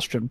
question.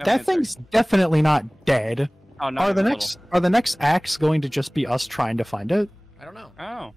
No that answer. thing's definitely not dead. Oh, not are the even a next are the next acts going to just be us trying to find it? I don't know. little.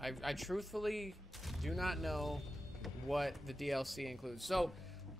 I, I truthfully do not know what the DLC includes. So,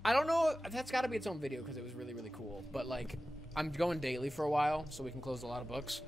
I don't know. That's got to be its own video because it was really, really cool. But, like, I'm going daily for a while so we can close a lot of books.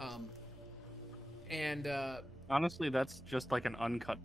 Um, and, uh, Oh, honestly, that's just like an uncut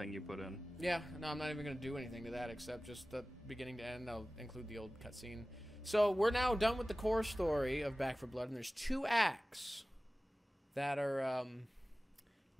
thing you put in. yeah, no, I'm not even going to do anything to that except just the beginning to end. I'll include the old cutscene. So, we're now done with the core story of Back 4 Blood, and there's two acts that are um,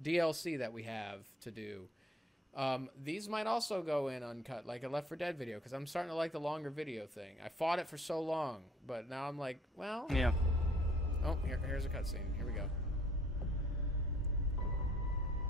DLC that we have to do. Um, these might also go in uncut, like a Left 4 Dead video, because I'm starting to like the longer video thing. I fought it for so long, but now I'm like, well, Yeah. oh, here, here's a cutscene. Here we go.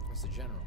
That's the general.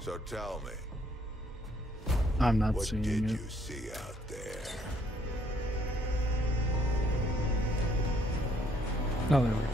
So tell me, I'm not what seeing did it. you see out there? Oh, there we go.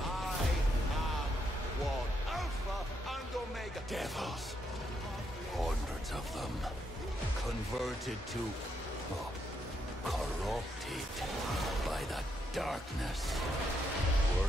I am one. Alpha and Omega. Devils. Hundreds of them. Converted to... oh, corrupted by the darkness.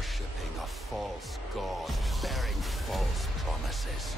Worshipping a false god. Bearing false promises.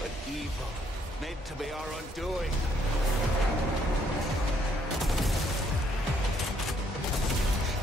But evil. Meant to be our undoing.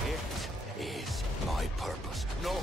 It is my purpose. No,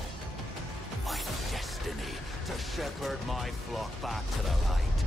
my destiny to shepherd my flock back to the light.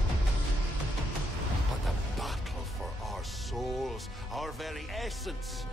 But the battle for our souls, our very essence,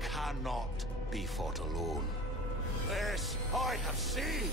cannot be fought alone. This I have seen.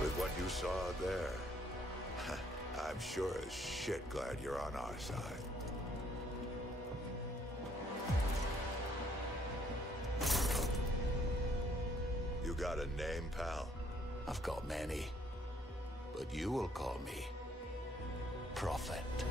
With what you saw there, I'm sure as shit glad you're on our side. Name, pal? I've got many. But you will call me Prophet.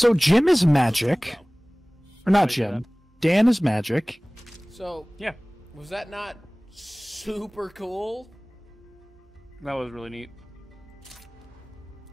So Jim is magic, or not Jim. Dan is magic. so, Yeah. was that not super cool? That was really neat.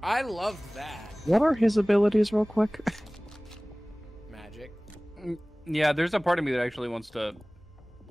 I loved that. What are his abilities, real quick? Magic. Mm, yeah, there's a part of me that actually wants to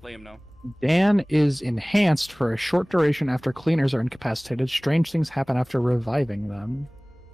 play him now. Dan is enhanced for a short duration after cleaners are incapacitated. Strange things happen after reviving them.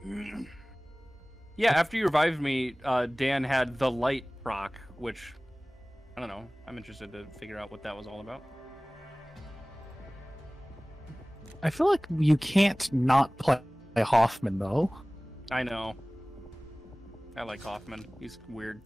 Yeah, after you revived me, uh, Dan had the light proc, which I don't know. I'm interested to figure out what that was all about. I feel like you can't not play Hoffman though. I know. I like Hoffman. He's weird.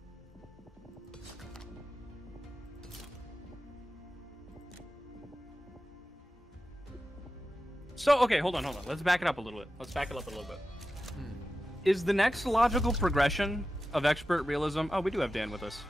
So, okay, hold on, hold on. Let's back it up a little bit. Let's back it up a little bit. Is the next logical progression of expert realism? Oh, we do have Dan with us.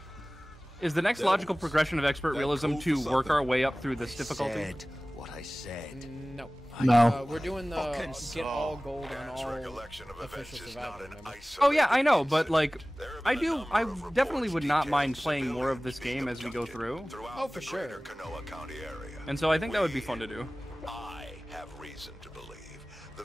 Is the next logical Devils. progression of expert That realism to for work our way up through this I difficulty? said what I said. No. No. Uh, we're doing the Fucking get all gold on all recollection of events official is not an? Oh yeah, I know, but like, incident. There have I do. I definitely would not mind playing more of this game as we go through. Oh, for sure. Kanawha County area. And so I think that would be fun to do.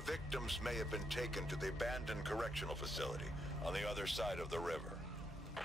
Victims may have been taken to the abandoned correctional facility on the other side of the river.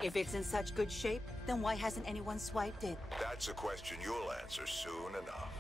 If it's in such good shape, then why hasn't anyone swiped it? That's a question you'll answer soon enough.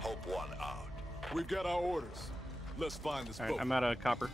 Hope one out. We've got our orders. Let's find this All right, boat. I'm out of copper.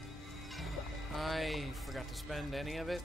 I forgot to spend any of it.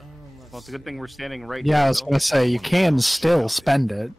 Um, Well, it's a good thing we're standing right. Yeah, I was gonna say you can still spend it.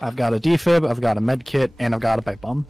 I've got a defib, I've got a med kit, and I've got a pipe bomb.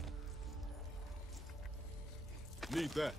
Need that.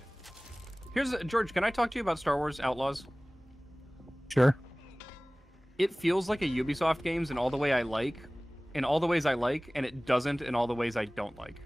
Here's George. Can I talk to you about Star Wars Outlaws? Sure. It feels like a Ubisoft games in all the way I like, in all the ways I like, and it doesn't in all the ways I don't like.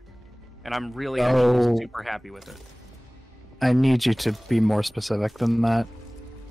And I'm really actually Oh. super happy with it. I need you to be more specific than that.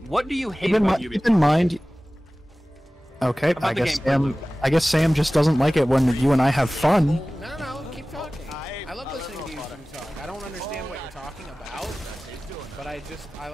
What do you hate Keep in, about mi- Ubisoft? keep in mind. Okay, About I guess Sam. loop. I guess Sam just doesn't like it when you and I have fun. Oh, no, no,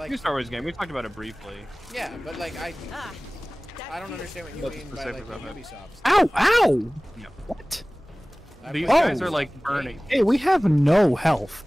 like. New Star Wars game. We talked about it briefly. Yeah, but like I, Ah, I don't understand what you What's mean by specific like? Ubisoft. Ow! Ow! Yeah. What? I These put- guys Oh. are like burning. Hey, we have no health.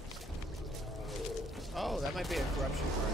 Oh, that might be a corruption part.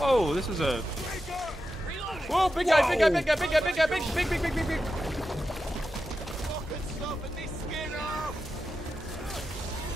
Oh, this is a. Whoa, big guy, big guy, big guy, big guy, big guy, big, big, big, big, big, big.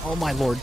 Oh my lord.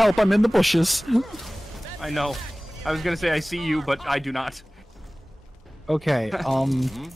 Help, I'm in the bushes. I know. I was gonna say I see you, but I do not. Okay, um.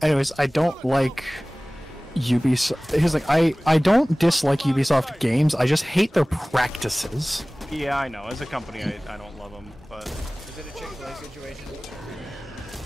Anyways, I don't like Ubisoft. Here's like, I, I don't dislike Ubisoft games, I just hate their practices. Yeah, I know. As a company, I, I don't love them, but Is it a Chick-fil-A situation?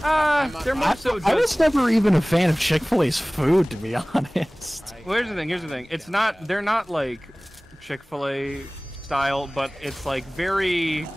uh, they're more so I was never even a fan of Chick fil A's food, to be honest. Well, here's the thing. Here's the thing. It's not. They're not like Chick Fil A style, but it's like very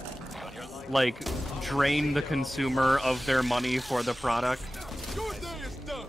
like drain the consumer of their money for the product. Your day is done.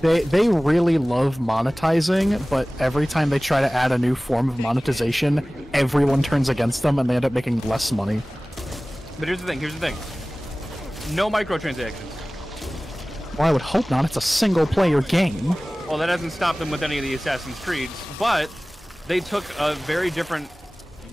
They, they really love monetizing, but every time they try to add a new form of monetization, everyone turns against them and they end up making less money. But here's the thing. Here's the thing. No microtransactions. Well, I would hope not. It's a single player game. Well, that hasn't stopped them with any of the Assassin's Creeds, but they took a very different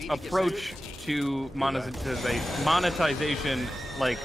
approach to monetization, monetization like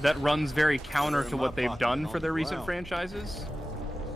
that runs very counter to what they've done for their recent franchises.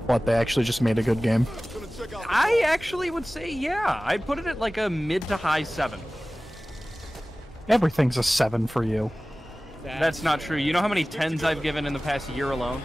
What, they actually just made a good game? Gonna check out I actually would say, yeah, I'd put it at like a mid to high seven. Everything's a 7 for you. That's not true. You know how many tens I've given in the past year alone?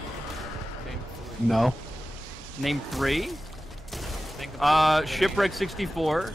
No. Name three. Think about Uh, Shipwreck 64.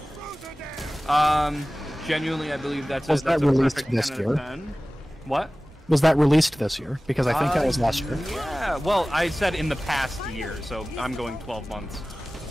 Um, genuinely, I believe that's Was a, that's that a released this 10 year? 10. What? Was that released this year? Because I think that was last year. Yeah. Well, I said in the past year, so I'm going 12 months.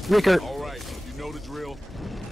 Ricker. All right, you know the drill.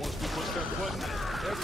Once we push that button,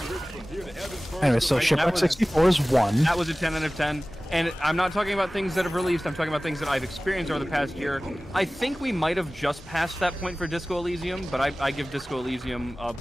every risk from here to heaven's first Anyway, so Shipwreck 64 is 1. That was a 10 out of 10. And I'm not talking about things that have released. I'm talking about things that I've experienced over the past year. I think we might have just passed that point for Disco Elysium, but I, I give Disco Elysium a,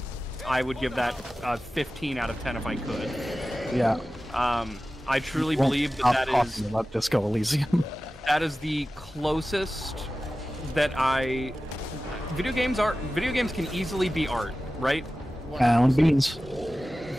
I would give that a 15 out of 10 if I could. Yeah. Um, I truly believe that that is... that talking is about Disco Elysium. that is the closest that I. Video games are video games can easily be art, right? Alan Beans.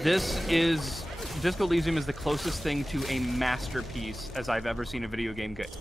This is Disco Elysium is the closest thing to a masterpiece as I've ever seen a video game get.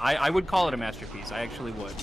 I, I would call it a masterpiece. I actually would.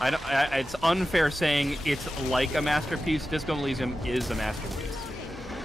I, don't- I, it's unfair saying it's like a masterpiece. Disco Elysium is a masterpiece,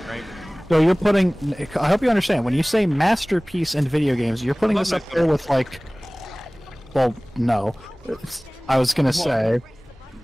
right? So you're putting. I hope you understand. When you say masterpiece in video games, you're putting this up there with like. Well, no. I was gonna say.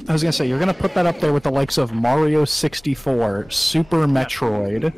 I was gonna say you're gonna put that up there with the likes of Mario 64, Super Metroid,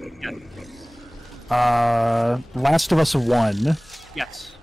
uh, Last of Us One. Yes.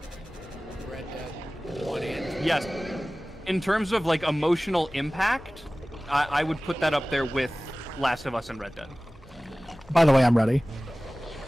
Red Dead One and Yes. In terms of like emotional impact, I, I would put that up there with Last of Us and Red Dead. By the way, I'm ready.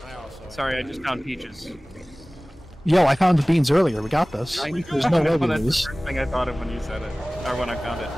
I also. Sorry, I just found peaches. Yo, I found the beans earlier. We got this. There's no way we That's lose. the first thing I thought of when you said it, or when I found it.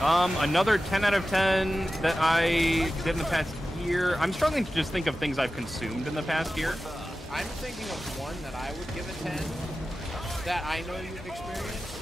Um, another 10 out of 10 that I did in the past year. I'm struggling to just think of things I've consumed in the past year. I'm thinking of one that I would give a 10 that I know you've experienced.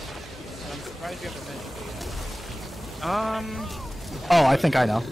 And I'm surprised you haven't mentioned it yet. Um, Oh, I think I know.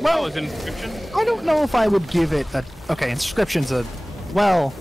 well, is Inscryption? I don't know if I would give it a. Okay, Inscryption's a. Well,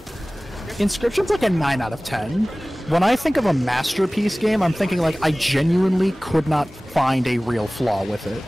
Inscryption's like a 9 out of 10. When I think of a masterpiece game, I'm thinking like I genuinely could not find a real flaw with it.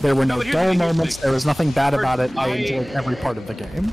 There were no but here's the dull thing, here's the moments, there was nothing bad about it. I I- enjoyed every part of the game.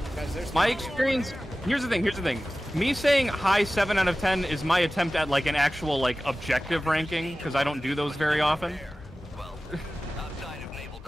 My experience. Here's the thing. Here's the thing. Me saying high seven out of ten is my attempt at like an actual like objective ranking because I don't do those very often.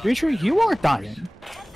Demitri, you are dying.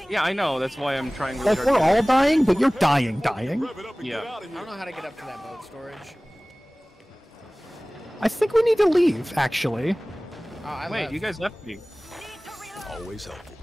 Yeah, I know. That's why I'm trying really Like we're all dying, but you're dying, dying. Rev it up and Yeah. get out of I don't know how to get up to that boat storage. I think we need to leave, actually. Oh, I Wait, left. you guys left me. Always helpful.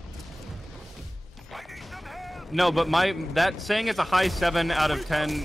No, but my that saying it's a high seven out of ten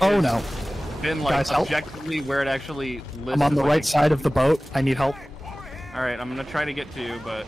Oh Is- no. been like Guys, help. where it actually lists. I'm on the right side of the boat. I need help. All right, I'm gonna try to get to you, but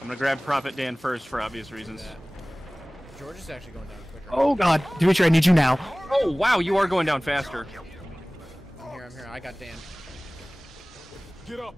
I'm gonna grab Prophet Dan first for obvious reasons. George is actually going down quicker. Oh god. Demitri, I need you now. Oh wow, you are going down faster. I'm here. I'm here. I got Dan. Get up.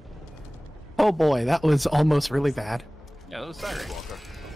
Oh boy, that was almost really bad. Yeah, that was Siren. All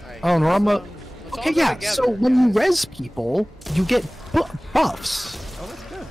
right. Oh, and we're let's, um, Okay, yeah, together, so when you guys. res people, you get bu- buffs. Oh, that's good.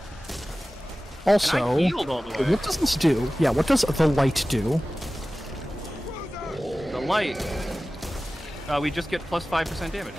Also, and I healed all the way. what does this do? Yeah, what does the light do? The light. Uh, we just get plus five percent damage.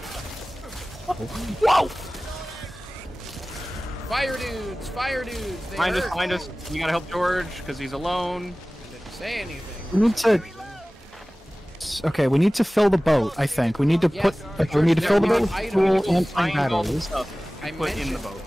Whoa! Fire dudes! Fire dudes! They Find us, hurt. find us. You gotta help George because he's alone. I didn't say anything. We need to... Okay, we need to fill the boat, I think. We need to put... Like, we need to fill the boat with fuel and tank Find all the batteries. stuff I put in the mentioned boat.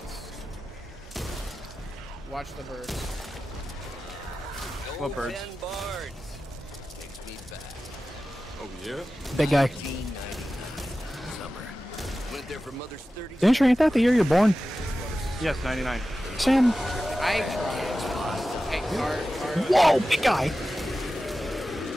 Watch the birds. What birds? Takes me back. Oh, yeah? Big guy. 1990. Summer. Went there for mother's 30. Demitri, ain't that the year you're born? Yes, 99. Sam? I tried. Hey, card, card. Whoa, big guy!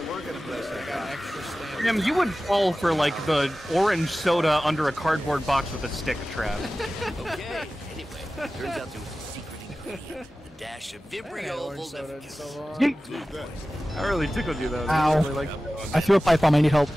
I got extra stamina. Sam, you would fall for like the orange soda under a cardboard box with a stick trap. Okay. Anyway, turns out there was a secret ingredient. A dash of I Vibrio orange soda in Volvificus. so long. Yeet. Need that. I really tickled you though. Ow. I really like that one. I threw a pipe bomb, I need help.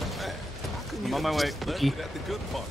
I'm on my way. Left the good part.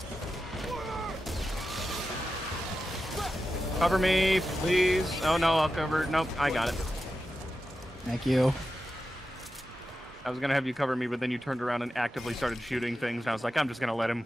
Cover me, please. Oh no, I'll cover. Nope, I got it. Thank you. I was gonna have you cover me, but then you turned around and actively started shooting things. And I was like, I'm just gonna let him.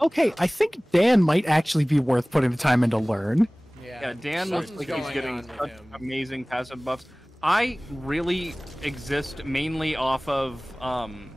Okay, I think Dan might actually be worth putting the time in to learn. Yeah, Yeah, Dan looks like he's getting such amazing passive buffs. I really exist mainly off of um,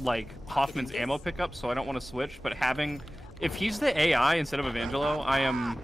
like Hoffman's ammo pickup, so I don't want to switch. But having, if he's the AI instead of Evangelo, I am,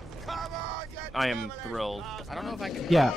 I am thrilled. I don't know if I can. Yeah.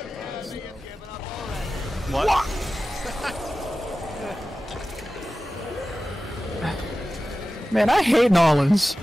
What? Man, I hate Nolans.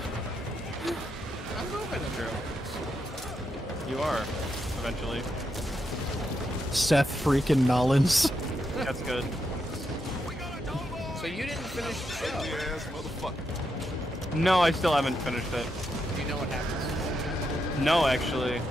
I'm moving it. You are, eventually. Seth freaking Nolans. That's good. So you didn't finish the show. Ass motherfucker. No, I still haven't finished it. Do you know what happens? No, actually.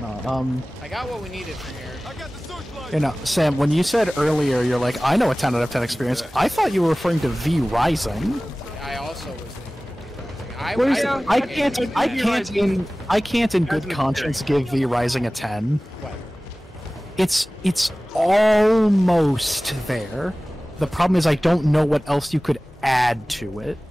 No, um, I got what we needed from here. I got the searchlight. you know, Sam, when you said earlier, you're like, I know a 10 out of 10 experience. I thought you were referring to V Rising. I also was thinking. I, Whereas I, I can't, I can't in, I can't in good conscience give V Rising a 10. What? It's, it's almost there. The problem is I don't know what else you could add to it.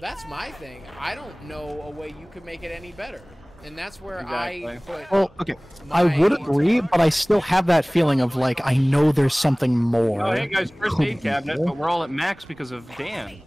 That's my thing. I don't know a way you could make it any better, and that's where Exactly. I put. Well, okay, I would agree, but I still have that feeling of like I know there's something more. Oh, hey guys, first aid cabinet, but we're all at max because of Dan.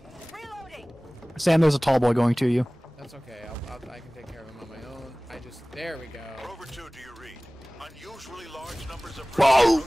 Sam, there's a tall boy going to you. That's okay. I'll, I'll, I can take care of him on my own. I just. There we go. Rover 2, do you read? Unusually large numbers of Whoa!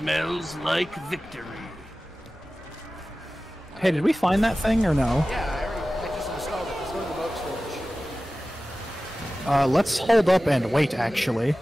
Approaching your location. Smells like victory. Hey, did we find that thing or no? Yeah, I already. I just installed it. Let's go to the boat storage. Uh, let's hold up and wait. Actually,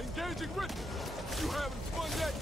Engaging Britain. You haven't spun yet.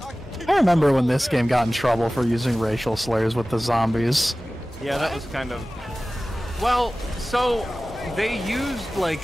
I can kick I remember when this game got in trouble for using racial slurs with the zombies. Yeah, that was kind of. Well, so they used like.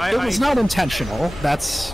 I, It was I- not intentional. That's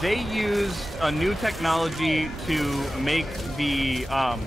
They used a new technology to make the um,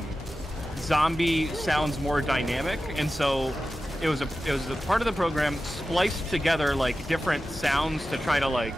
zombie sounds more dynamic, and so it was a it was a part of the program spliced together like different sounds to try to like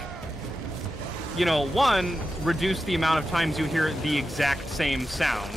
you know one reduce the amount of times you hear the exact same sound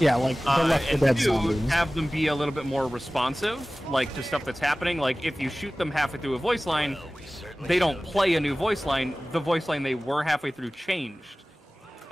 Yeah. Yeah, like the Uh, Left and Dead two, zombies. have them be a little bit more responsive, like to stuff that's happening. Like if you shoot them halfway through a voice line, they don't play a new voice line. The voice line they were halfway through changed.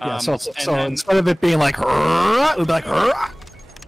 Yeah, Um, so, it's- so then- instead of it being like, it would be like,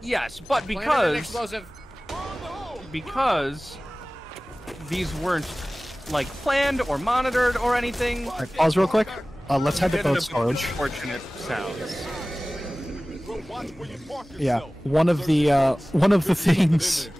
yes, but because because these weren't like planned or monitored or anything. Alright, pause real quick. Uh, let's head to ended boat storage. Unfortunate sounds. Bro, watch where you park Yeah, one of the uh, one of the things.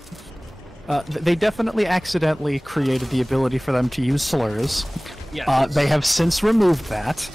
Uh, they definitely accidentally created the ability for them to use slurs. Yes. Uh, they have since removed that.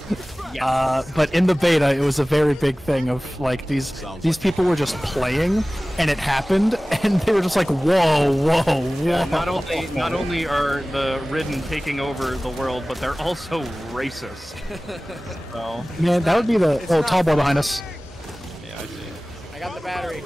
Yes. Uh, but in the beta, it was a very big thing of like these these people were just playing, and it happened, and they were just like, whoa, whoa, whoa. Yeah, not only not only are the Ridden taking over the world, but they're also racist. so Man, that would be the It's oh tall boy behind us. Yeah, I got the battery.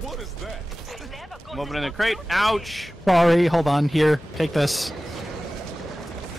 What is that? I'm opening the crate. Ouch! Sorry, hold on. Here, take this.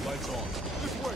Lights on. This way.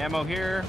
Ammo here.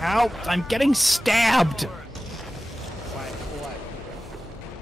Ow! I'm getting stabbed. Why? What?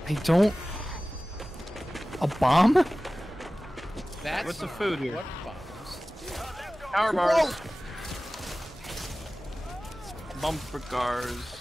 I don't. A bomb? That's What's the food here? What bombs? Power bars. Bumper cars.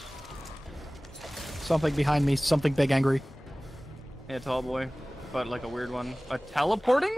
Something behind me. Something big, angry. Yeah, tall boy, but like a weird one. A teleporting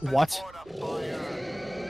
one? What?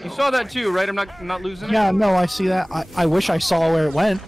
You saw that too, right? I'm not I'm not losing it. Yeah, no, I see that. I, I wish I saw where it went.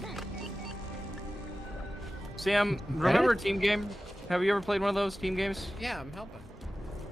Sam, remember a team game? Have you ever played one of those team games? Yeah, I'm helping.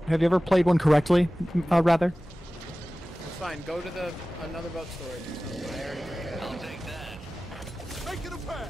Have you ever played one correctly? Uh, rather. It's fine. Go to the another boat storage or something. I already forget. I'll take that. Make it a pass.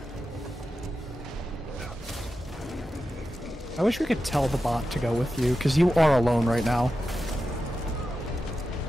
I wish we could tell the bot to go with you, because you are alone right now.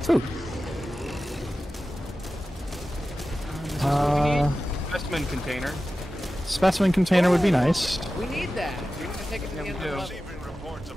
Food. Uh, Specimen container. specimen container would be nice. We need that. We need to take it to the end of the level.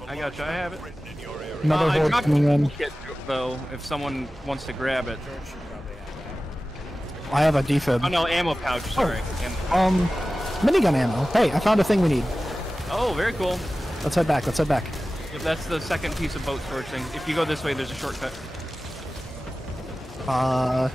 I got you. I have it. Another Uh, horde coming in. it, though, if someone wants to grab it. George should probably have I have a defib. Oh no, ammo pouch. Sorry. Ammo. Um, minigun ammo. Hey, I found a thing we need. Oh, very cool. Let's head back. Let's head back. Yep, that's the second piece of boat storage thing. If you go this way, there's a shortcut. Uh.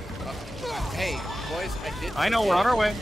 Hey, boys, I did. I know we're on our way.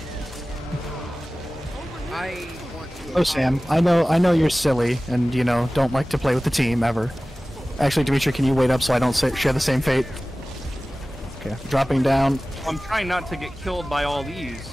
I want to. oh Sam, I know, I know you're silly, and you know don't like to play with the team ever. Actually, Demitri, can you wait up so I don't sa- share the same fate? Okay, dropping down. I'm trying not to get killed by all these.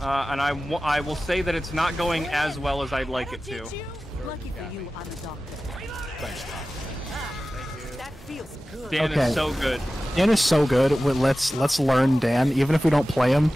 Uh, and I, w- I will say that it's not going as well as I'd like it to. Lucky for you, I'm a doctor. Thanks, Doc. That feels good. Dan Okay. is so good. Dan is so good. Let's let's learn Dan, even if we don't play him.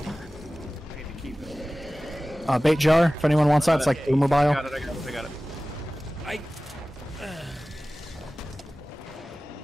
I need to keep it. Uh, bait jar, if anyone wants that, it's like Boomer I Bile. got it, I got it, I got it. I.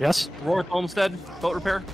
Yes. Rorth Olmsted, boat repair.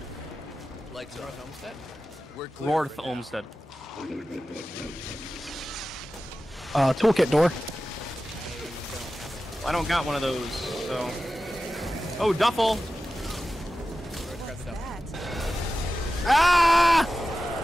Lights on. Homestead. We're clear Rorth for now. Olmsted. Uh, toolkit door. I don't got one of those, so. Oh, duffel. Grab the duffel. That. Ah!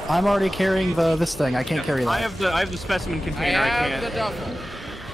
I'm already carrying the this thing. I can't carry that. I have the I have the specimen container. I, have can't. the duffel.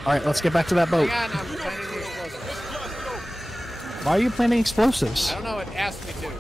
All right, let's get back to that boat. Why are you planting explosives? I don't know. It asked me to.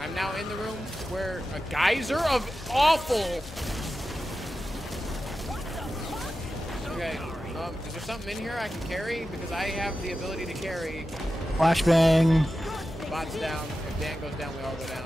I'm now in the room where a geyser of awful. Okay. Um, is there something in here I can carry? Because I have the ability to carry. Flashbang. Bots down. If Dan goes down, we all go down.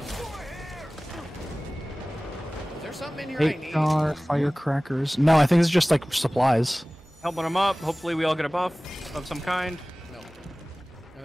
Is there something in here I Eight need? jar firecrackers. No, I think it's just like supplies. Helping them up. Hopefully, we all get a buff of some kind.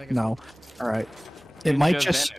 No. I think it's No. All right. It might just.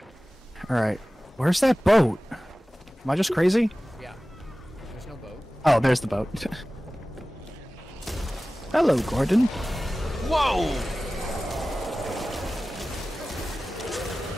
All right. Where's that boat? Am I just crazy? Yeah. There's no boat. Oh, there's the boat. Hello, Gordon. Whoa!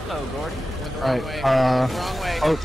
Hello, Gordon. Went the wrong right. way. Uh, the wrong way. oh.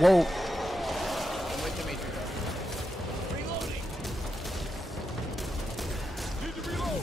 Whoa. I'm with Demitri though. Need to reload.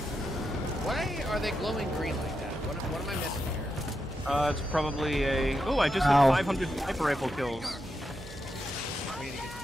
Why are they glowing green like that? What, what am I missing here? Uh, it's probably a. Oh, I just Ow. hit 500 sniper rifle kills. We need to get to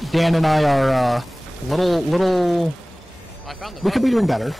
George. Dan and I are uh, little little. I found the We could be doing better.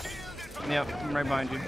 Yep, I'm right behind you.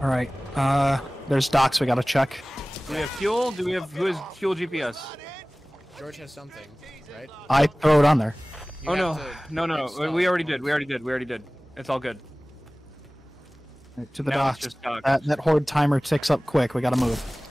All right. Uh, there's docks we gotta check. Do we have fuel? Do we have who has fuel GPS? George has something, right? I throw it on there. You oh no, to no, no, install we already did. We already did. We already did. It's all good. Right, to the Now docks. just docks. That that horde timer ticks up quick. We gotta move.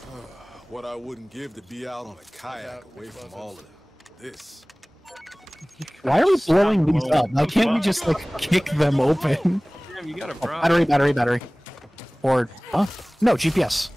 What I wouldn't give to be out on a kayak away from all of this. Why are we blowing these blowing. up? Why can't we just like kick them open? Damn, you got a Oh, battery, battery, battery. Or huh? No GPS.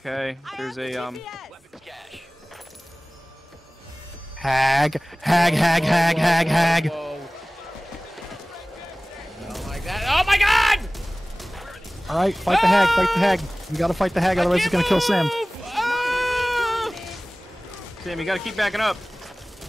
Okay, there's a um. Hag, hag, hag, hag, hag, hag. Whoa. Oh my god! Oh my god! All right, fight the hag, fight the hag. We gotta fight the hag, otherwise it's gonna kill Sam. Ah! Sam, you gotta keep backing up.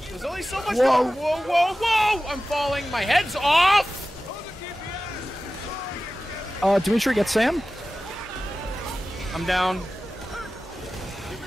There's only so much. Whoa. Whoa, whoa, whoa, whoa! I'm falling. My head's off. Uh, Demitri, get Sam. I'm down. All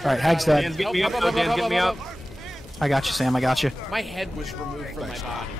right, hag's dead. Dan's get me up. Dan, get me up. I got you, Sam. I got you. My head was removed from my body.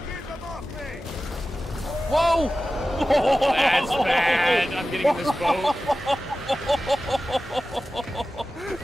Whoa! That's bad. I'm getting this boat.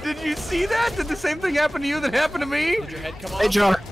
Did you see that? Did the same thing happen to you that happened to me? Did your head come off? Hey, Jar.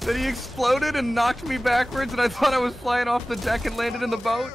That he exploded and knocked me backwards, and I thought I was flying off the deck and landed in the boat.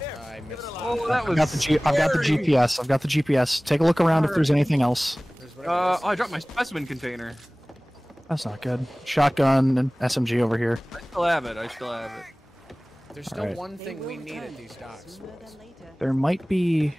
I missed. Oh, that I've was. got the G. I've got the. GPS. I've got the GPS. Take a look around if there's anything else. Uh, oh, I dropped my specimen container. That's not good. Shotgun and SMG over here. I still have it. I still have it. There's still Alright. one thing we need at these docks. There might be.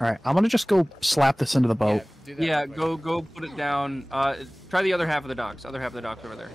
All right, I'm gonna just go slap this into the boat. do that Yeah, go go put it down. Uh, try the other half of the docks. Other half of the docks over there.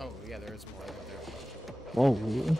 Oh yeah, there is more over there. Whoa.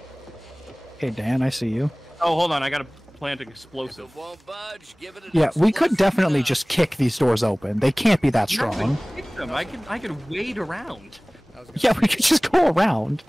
Hey, Dan, I see you. Oh, hold on. I gotta plant an explosive. If it won't budge, give it an Yeah, we could definitely nudge. just kick these doors open. They can't be that strong. to kick them. I could I could wade around. I was gonna Yeah, we could just go around.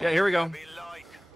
Yeah, here we go.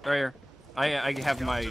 Right here. I I have my.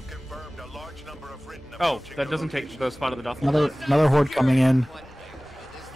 Oh, that doesn't take the spot of the duffel. Another another horde coming in.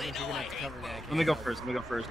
you're gonna have to cover me. I Let me go first. Let me go first.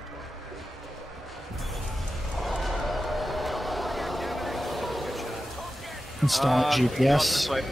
Really nice. but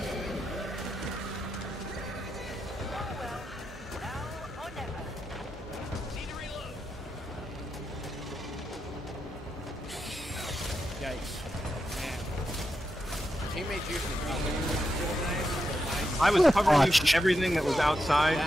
I was covering you Watch. from everything that was outside.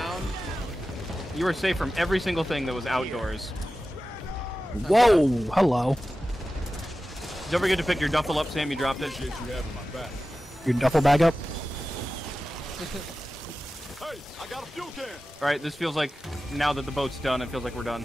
You were safe from every single thing that was outdoors. Whoa! Hello. Don't forget to pick your duffel up, Sam. You dropped it. Appreciate you having my back. Your duffel bag up. Hey, I got a fuel can. All right, this feels like now that the boat's done, it feels like we're done.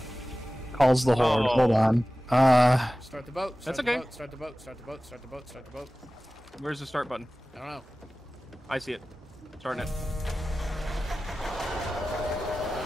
Calls the horde. Oh. Hold on. Uh, Start the boat. Start That's the okay. Boat, start the boat. Start the boat. Start the boat. Start the boat. Where's the start button? I don't know. I see it. Starting it. Uh,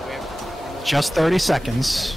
we have, just 30 seconds.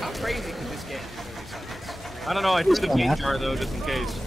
how crazy could this get in 30 seconds? I don't know. I threw the paint jar though, just in case.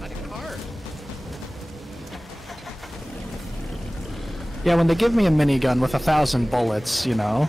Not even hard. Yeah, when they give me a minigun with a thousand bullets, you know.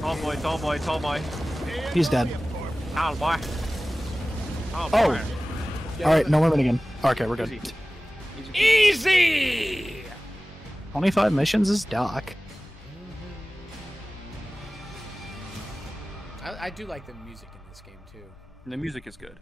Tall boy, tall boy, tall boy, He's dead. tall boy. Tall oh. boy. Oh. All right, no more minigun. Okay, we're good. Easy. Easy. Easy! 25 missions is Doc. I, I do like the music in this game too. And the music is good.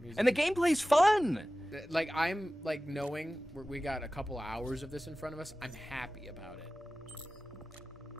Music And the is- gameplay's fun. Uh, like I'm like knowing we're, we got a couple hours of this in front of us. I'm happy about it.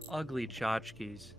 Ugly tchotchkes.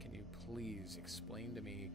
Can you please explain to me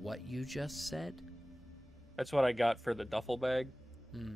what you just said? That's what I got for the duffel bag. Hmm.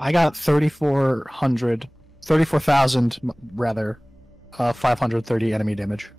I got 3,400, 34,000 rather, uh, 530 enemy damage.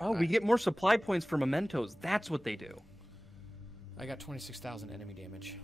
Oh, we get more supply points for mementos. That's what they do. I got 26,000 enemy damage.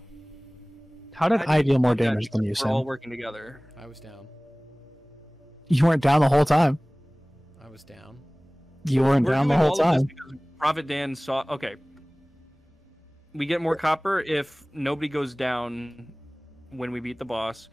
How did How do I deal more damage than you, We're all working together. I was down. You weren't down the whole time. I was down. You weren't We're down the whole all of this time. because Prophet Dan saw. Okay. We get more copper if nobody goes down when we beat the boss.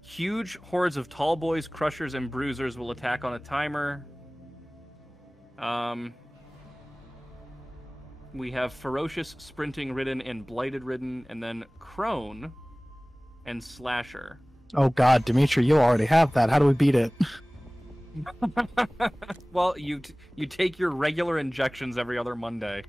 Huge hordes of tall boys, crushers, and bruisers will attack on a timer. Um. We have ferocious, sprinting ridden, and blighted ridden, and then crone and slasher. Oh god, Demitri, you already have that. How do we beat it? well, you t- you take your regular injections every other Monday.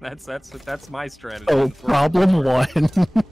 that's that's that's my strategy. Oh, problem one.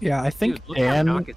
yeah, I think Dude, look Dan. Doc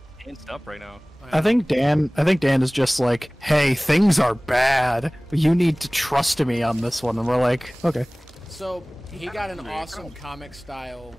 up right now. I think Dan. I think Dan is just like, "Hey, things are bad. You need to trust me on this one." And we're like, "Okay." So he got an awesome comic style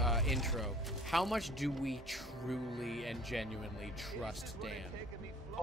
uh, intro. How much do we truly and genuinely trust Dan?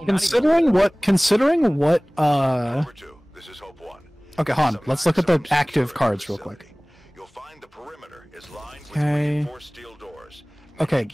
Considering what, considering what, uh, Number two, this is Hope One. Okay, Han, let's look at the active cards real quick. You'll find the perimeter is lined with Okay. reinforced steel doors. Okay,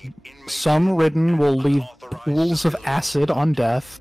some ridden will leave pools of acid on death.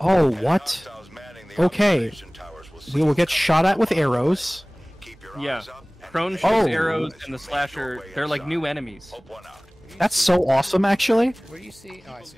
Oh, what? Hostiles manning the Okay. observation towers will We will get shot at with arrows. Yeah, eyes up Crone shoots Oh. arrows, and the slasher they're like new enemies. Hope One out. That's so awesome, actually. Where do you see? Oh, I see.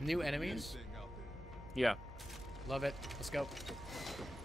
New enemies. Yeah. Love it. Let's go.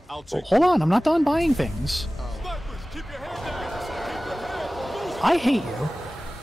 I'll Oh, hold on, I'm not done buying things. snipers. Keep your head down. I hate you.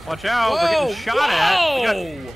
Watch out! We're getting shot at. We got-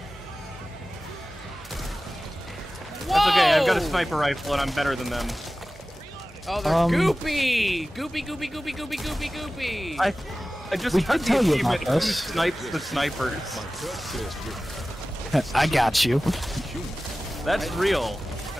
That's okay. I've got a sniper rifle, and I'm better than them. Oh, they're Um, goopy! Goopy, goopy, goopy, goopy, goopy, goopy! I I just We got did the tell you achievement, about Who this. snipes the snipers? I got you. That's real.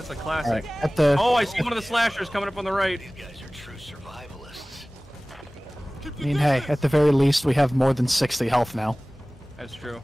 That's a classic. right, at the. Oh, I see one of the slashers coming up on the right. You guys are true survivalists. I mean, hey, at the very least, we have more than 60 health now. That's true.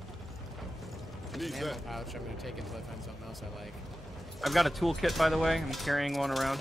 Needs that. pouch. I'm gonna take until I find something else I like. I've got a toolkit, by the way. I'm carrying one around.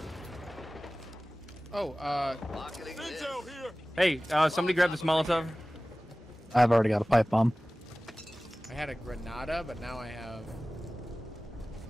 Oh, uh, Pocketing this. Intel here. Hey, uh, somebody grab this Molotov. I've already got a pipe bomb. I had a granada, but now I have.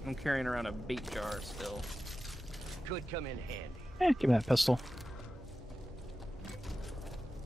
I'm carrying around a bait jar still. Could come in handy. Eh, give me that pistol.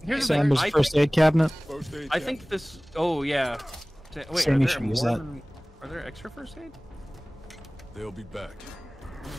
Here's the Sam thing. was I first think, aid cabinet. First aid. I kit. think this. Oh yeah. Sa- Wait, Sammy are there should use that. than- Are there extra first aid? they'll be back.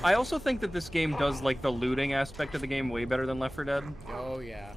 I also think that this game does like the looting aspect of the game way better than Left 4 Dead. Oh yeah.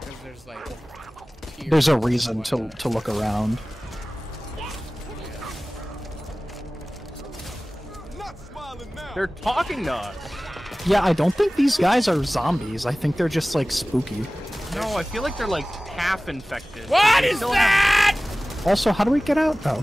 Because there's like. There's a reason to, to look around. They're talking to us. Yeah, I don't think these guys are zombies. I think they're just like spooky. No, I feel like they're like half infected. What They is still have- that? Also, how do we get out though?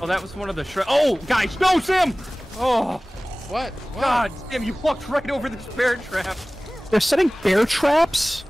Oh, that was one of the shred. Oh, guys, no, Sam! Oh, What? What? God, Sam, you walked right over this bear trap. They're setting bear traps?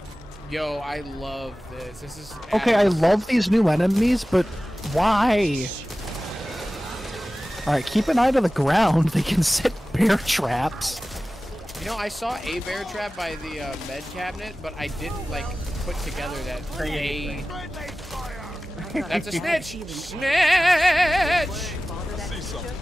Yo, I love this. This is. Okay, I love these new enemies, but why? Alright, keep an eye to the ground. They can set bear traps. You know, I saw a bear trap by the uh, med cabinet, but I didn't like put together that they. That's a snitch. Snitch. See something.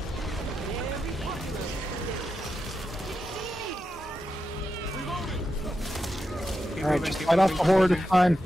Keep Alright, just fight off the horde. It's fine.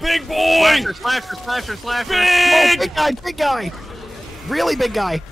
Big boy. Slasher, slasher, slasher, slasher. Big! Oh, big guy, big guy! Really big guy.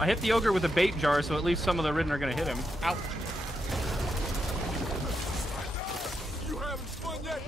I hit the ogre with a bait jar, so at least some of the ridden are gonna hit him. Out. You haven't spun yet?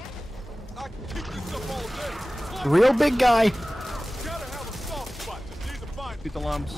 I can keep this up all day. Real big guy. Gotta have a soft spot. Just need to find it. The lumps.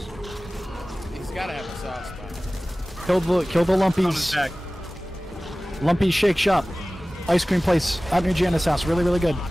He's gotta have a soft spot. Kill the kill the lumpies. Lumpy Shake Shop. Ice cream place out near Janice house. Really, really good.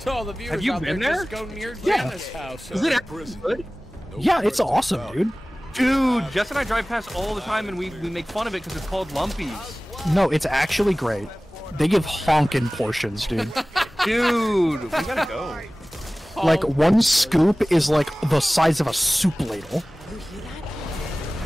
To all the viewers you out been there, there? just go near Yeah. Janice's house. Is it uh, actually good? No Yeah, it's questions awesome, it. dude. Dude, Jess and I drive past all the time, and we, we make fun of it because it's called Lumpies. No, it's actually great. They give honkin' portions, dude. Dude, we gotta go. like one scoop is like the size of a soup ladle.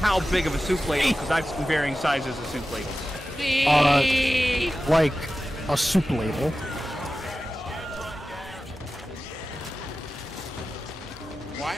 How big of a soup ladle? Because I've seen varying sizes of soup ladles. Uh, like a soup ladle.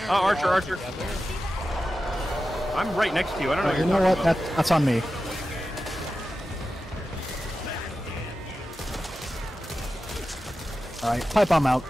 Oh, we Archer, Archer. together? I'm right next to you. I don't know. what You know what? about. That, that's on me. Alright, pipe bomb out.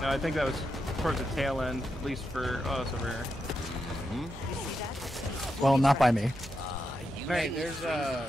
No, I think that was towards the tail end, at least for us over here. Well, not by me. Hey, there's uh,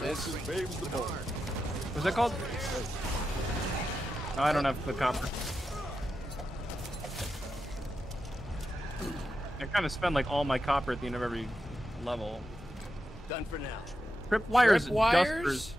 this. What's that called? No, I don't have the copper. I kind of spend like all my copper at the end of every level. Done for now. Trip wires, Trip wires. dusters.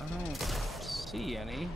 I don't see any.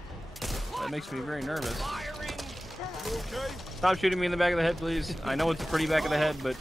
That makes me very nervous. Stop shooting me in the back of the head, please. I know it's a pretty back of the head, but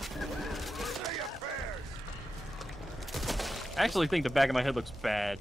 I actually think the back of my head looks bad.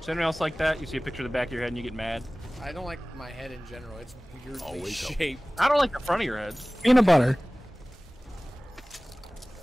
Is anyone else like that? You see a picture of the back of your head and you get mad? I don't like my head in general. It's weirdly shaped. I don't like the front of your head. Peanut butter.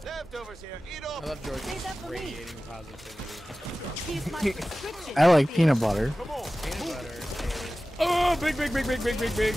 Leftovers here. Eat I up. love George Save that for me. radiating positivity. Here's my prescription. I like peanut butter. Come on. Peanut butter is oh big big big big big big big.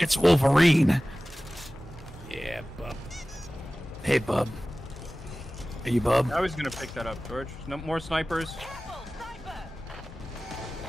It's Wolverine. Yeah, bub. Hey, bub. Hey, bub. I was gonna pick that up, George. No more snipers.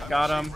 Got him.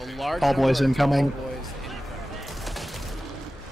A large Tall boys incoming. Tall boys.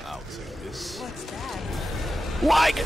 I'll take this. What's that? Like.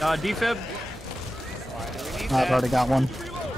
Uh, defib. Why do we need I've that? already got one.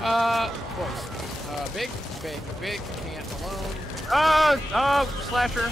Uh, of course. Uh, big, big, big. Can't alone. Uh, uh, slasher.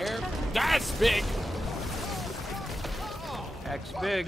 Here. That's big. X big.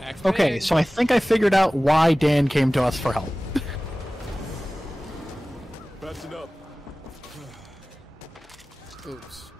Axe Okay, big. so I think I figured out why Dan came to us for help. Patching up. Oops.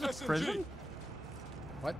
SMG. Prison? What?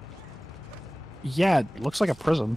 Yeah, it looks like a prison.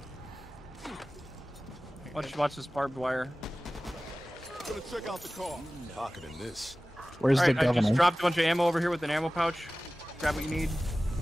Watch, watch this barbed wire. I'm Gonna check out the car. Hmm, Pocketing this. Where's All the right, I just dropped a bunch of ammo over here with an ammo pouch. Grab what you need.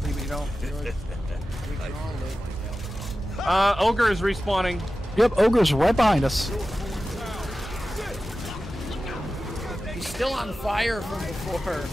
Leave what you don't. We can all live together. Uh, ogre is respawning. Yep, ogre's right behind us. He's still on fire from before.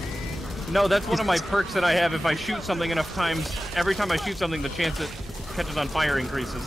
No, that's one of my perks that I have. If I shoot something enough times, every time I shoot something, the chance it catches on fire increases.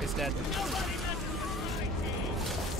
It's dead.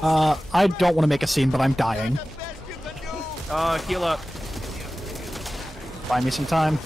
Uh, I don't want to make a scene, but I'm dying. Uh, heal up. Buy me some time.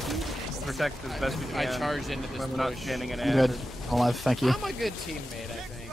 Protect as best we can. I charged into this I'm not bush. standing in I'm good. acid. Alive, thank you. I'm a good teammate, I think.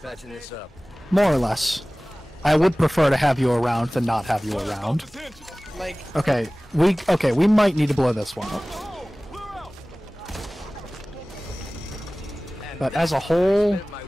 Patching this up. More or less. I would prefer to have you around than not have you around. Like, Okay, we okay. We might need to blow this one up. Clear out. And But that's as a whole- how I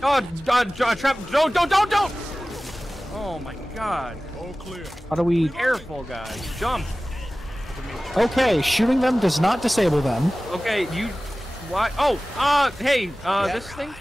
you and the others. Oh, uh, uh, trap! Don't, don't, don't, don't! Oh my God! All clear. How do we? Careful, guys. Jump. Okay, shooting them does not disable them. Okay, you. Why? Oh, uh, hey, uh, this thing.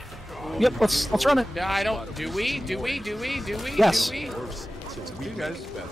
Yep, let's let's run it. no, I don't. Do we? Do we? Do we? Do we? Yes. Do we? Worse since we You guys. better.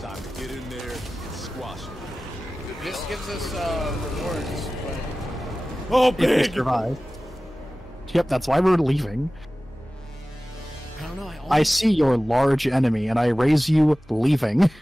Time to get in there and squash it. This gives us uh, rewards, but Oh, If we survive. Yep, that's why we're leaving. I don't know. I, I see your large enemy, and I raise you leaving.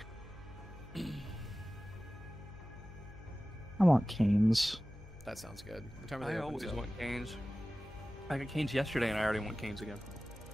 I want canes. that sounds good. What time are I always till? want canes. I got canes yesterday, and I already want canes again.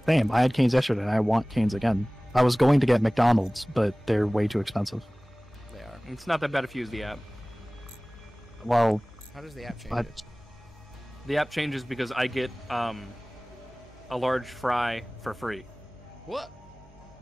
Same. I had canes yesterday, and I want canes again. I was going to get McDonald's, but they're way too expensive. They are. It's not that bad if you use the app. Well, How does the app change I, it? The app changes because I get um, a large fry for free What?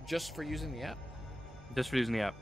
Just for using the app? just for using the app.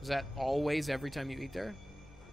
Is that always every time you eat there?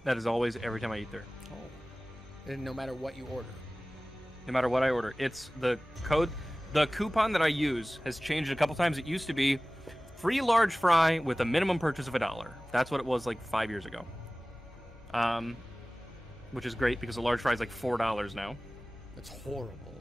That is always every time I eat there, Oh. And no matter what you order. no matter what I order. It's the code, the coupon that I use has changed a couple times. It used to be free large fry with a minimum purchase of a dollar. That's what it was like five years ago. Um, which is great because a large fry is like four dollars now. That's horrible.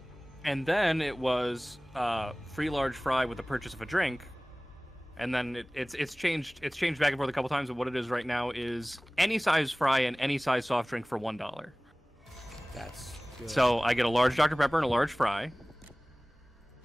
And then it was uh, free large fry with the purchase of a drink, and then it, it's it's changed it's changed back and forth a couple times. But what it is right now is any size fry and any size soft drink for one dollar. That's good. So I get a large Dr Pepper and a large fry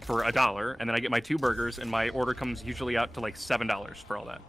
for a dollar, and then I get my two burgers, and my order comes usually out to like seven dollars for all that.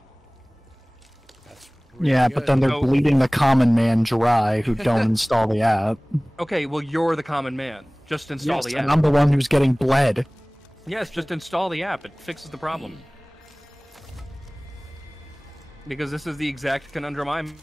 That's really Yeah, good. but then they're So- bleeding the common man dry who don't install the app. Okay, well you're the common man. Just install Yes, the app. I'm the one who's getting bled. Yes, just install the app. It fixes the problem. Because this is the exact conundrum I'm,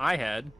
I had,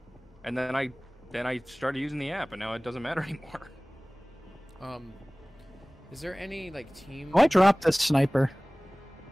and then I then I started using the app, and now it doesn't matter anymore. Um, is there any like team? Oh, I dropped this sniper.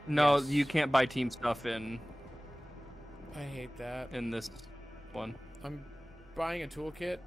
No, Yes. you can't buy team stuff in I hate that. in this one. I'm buying a toolkit.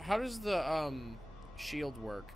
How does the um shield work?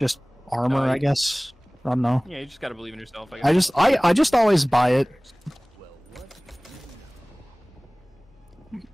Just armor, Uh, I you- guess. I don't know. Yeah, you just gotta believe in yourself. I guess. I just I I just always buy it.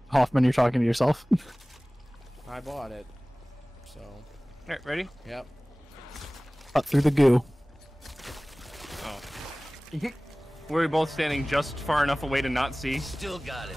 Hoffman, you're talking to yourself. I bought it. So, Alright, ready? yep. Up through the goo. Oh. We're both standing just far enough away to not see. Still got it.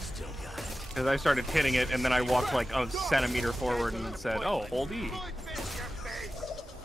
Still got it. Because I started hitting it, and then I walked like a centimeter forward and said, "Oh, hold E."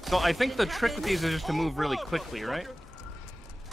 So I think the trick with these is just to move really quickly, right?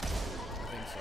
I think so.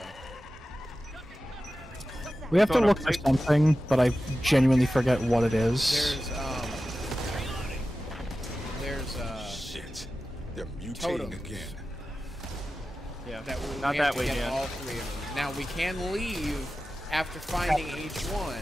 We have to look for something, but I genuinely forget what it is. There's um. There's uh. Shit. They're mutating Totems. again. Yeah. That we, Not we that have to way, get Dan. all three of them. Now we can leave after finding each one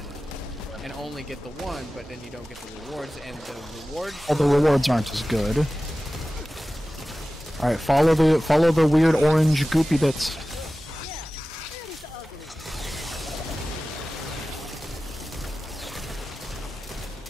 and only get the one, but then you don't get the rewards, and the rewards. All the rewards aren't as good. All right, follow the follow the weird orange goopy bits.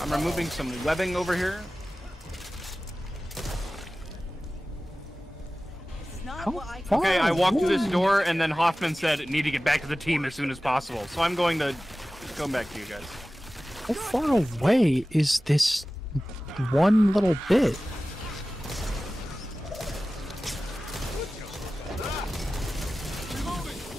I'm removing some webbing over here. It's not How what I far Okay, I walked through this door, and then Hoffman said, "Need to get back to the team as soon as possible." So I'm going to go back to you guys. How far away is this one little bit?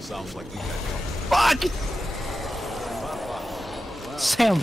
Sounds like we got Fuck! Sam,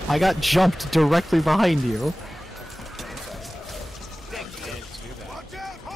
I got jumped directly behind you.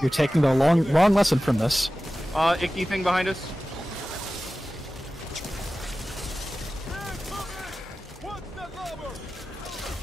You're taking the long, wrong lesson from this. Uh, icky thing behind us.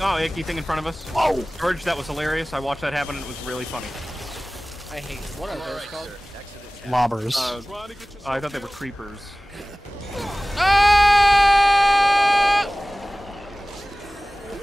Oh, icky thing in front of us. Oh! George, that was hilarious. I watched that happen, and it was really funny. I hate. What are those called? Lobbers. Uh, I thought they were creepers. Ah!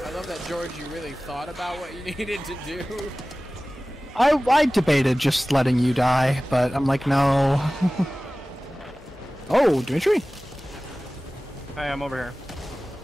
I love that, George. You really thought about what you needed to do. I, I debated just letting you die, but I'm like, no. oh, Demitri? Hey, I'm over here.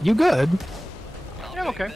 You good? Yeah, I'm okay.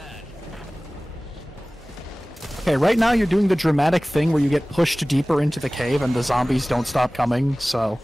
Okay, right now you're doing the dramatic thing where you get pushed deeper into the cave and the zombies don't stop coming, so,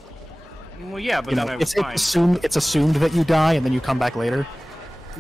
Well, yeah, but you then know, I was it's, it's, assumed, it's assumed that you die and then you come back later.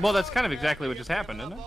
Well, that's kind of exactly what just happened, isn't it?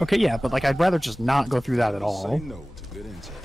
Okay, yeah, but like, I'd rather just not go through that at all. Say no to good intel.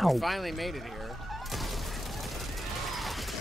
Ow. Finally made it here.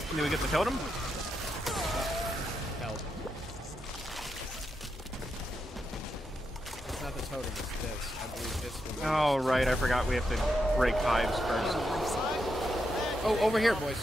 Did we get the totem? Help. It's not the totem. It's this. I believe this one. Oh, right. I forgot we have to break hives first. Oh, over here, boys.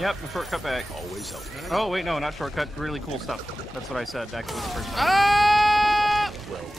Yep, a shortcut back. Always help. Oh, wait, no, not shortcut. Really cool stuff. That's what I said, actually, the first time. Ah!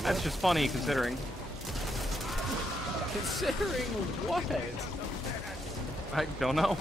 That's just funny, considering. Considering what? I don't know.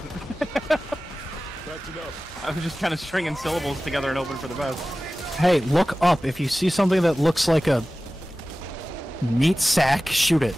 I was just kind of stringing syllables together and hoping for the best. Hey, look up. If you see something that looks like a meat sack, shoot it.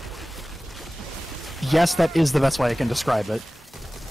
Yes, that is the best way I can describe it.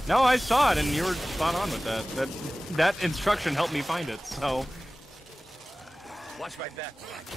No, I saw it, and you were spot on with that. That that instruction helped me find it. So, Watch my back.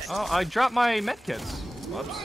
oh, I dropped my medkits. Whoops.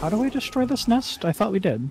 How do we destroy this nest? I thought we did.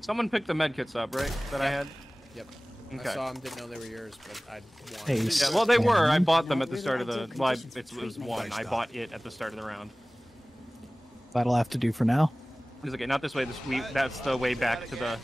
Someone picked the medkits up, right? That I had. Yep. Okay. I saw them. Didn't know they were yours, but I wanted. Hey, them. Yeah, well, they were. I bought them at the start of the. do Well, I, conditions it was one. I bought it at the start of the round. That'll have to do for now. It's okay, not this way. This we that's the way back to the.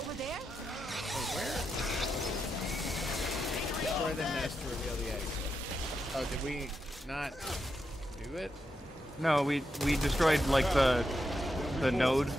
Over there? Destroy the nest to reveal the egg. Oh, did we not do it? No, we we destroyed like the the node.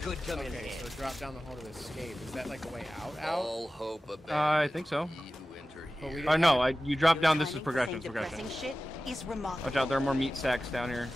Could come in Okay, so drop down the hole to escape. Is that like a way out? Out? All hope Uh, I think so. Ye who enter But we Uh, no, I you drop down. This is progression. progression. shit is remarkable. Watch out, there are more meat sacks down here.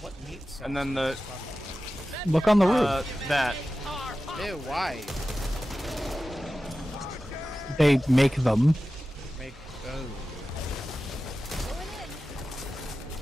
What meat sounds And then the Look on the roof. uh that. Ew, why? they make them.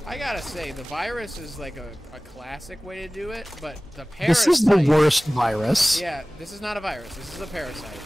I gotta say, the virus is like a, a classic way to do it, but the parasite. This is the worst virus. Yeah, this is not a virus. This is a parasite.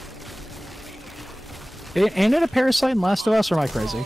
A- Ain't it a parasite in Last of Us, or am I crazy? Uh,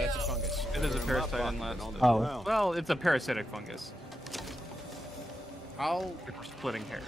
it's a fungus. It is a parasite in last. of Us. Oh. Well, it's a parasitic fungus. I'll. If we're splitting hairs.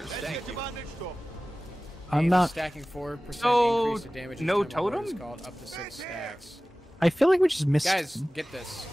I'm aim not. stacking four percent No- increase to damage. no time a ward is totem? Called up to six stacks. I feel like we just missed. Guys, get this.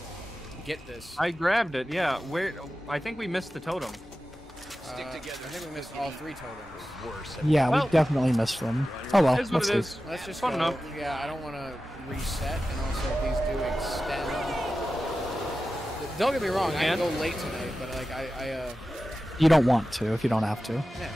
Get this. I grabbed it. Yeah. Where? I think we missed the totem. Stick together. Uh, I think we missed all three totems. Worse. Yeah, Well- we definitely missed them. Oh well. It is what let's it is. Let's just Fun go. enough. Yeah, I don't want to reset, and also these do extend. Don't get me wrong, I can can. go late tonight, but like I, I uh, You don't want to if you don't have to. yeah,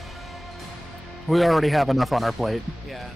We already have enough on our plate. yeah.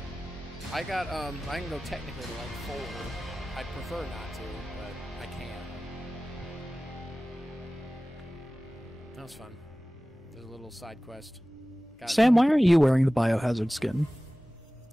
I got um, I can go technically to like four. I'd prefer not was fun. There's a little side quest. Got Sam, why aren't you wearing the biohazard skin?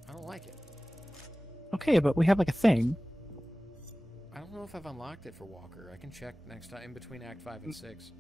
I don't like it. Okay, but we have like a thing. I don't know if I've unlocked it for Walker. I can check next time in between Act Five and Six.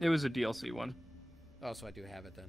It was a DLC one. Oh, so I do have it then.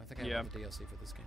I think I Yeah. have the DLC for this game.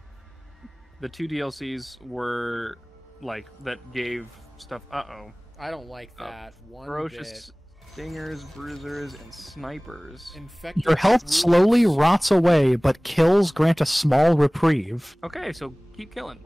The two DLCs were like that gave stuff. Uh oh. I don't like Oh, that one Ferocious stingers, bruisers, and snipers. Infected Your health troops. slowly rots away, but kills grant a small reprieve. Okay, so keep killing.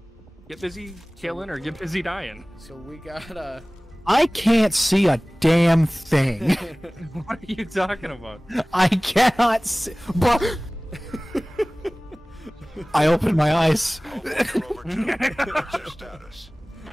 Get busy killing or get busy dying. So we got uh I can't see a damn thing. What are you talking about? I cannot see. Bro. I opened my eyes.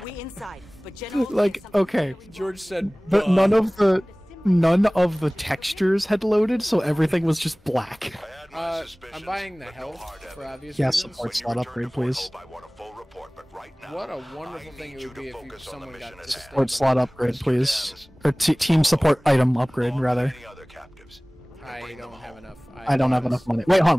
We inside, but General Like, okay, George said but "Buh." none of the none of the textures had loaded, so everything was just black. Uh, I'm buying the but health for obvious Yeah, reasons. support slot upgrade, please. Hope, I want a full report, but right now, What a wonderful thing it would be if to you, focus on someone the got mission at. Support slot upgrade, please. Or t- team support item upgrade, rather. any other captives. I don't have enough. I don't have enough money. Wait, hold on.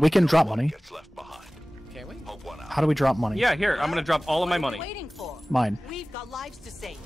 We can drop money. Gets left behind. Can we? Hope one out. How do we drop money? Yeah, here I'm gonna drop all of my money. we waiting for? Mine. We've got lives to save.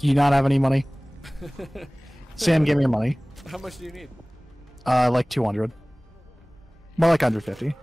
Do you not have any money? Sam, give me your money. How much do you need? Uh, like 200. More like 150.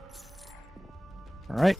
Alright.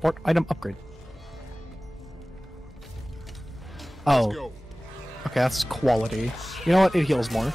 Port item upgrade. Oh. Okay, that's quality. You know what? It heals more.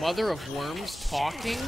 Mother of Worms talking?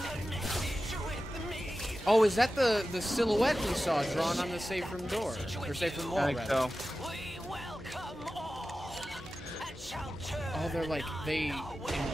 Oh, is that the the silhouette we saw drawn on the safe room door or safe room wall? I think rather? so. Oh, they're like they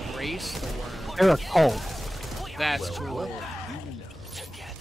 embrace the worm. They're a cult. That's cool.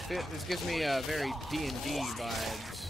This gives me a very D and D vibes.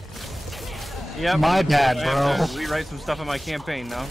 Yeah. My bad, bro. to rewrite some stuff in my campaign now.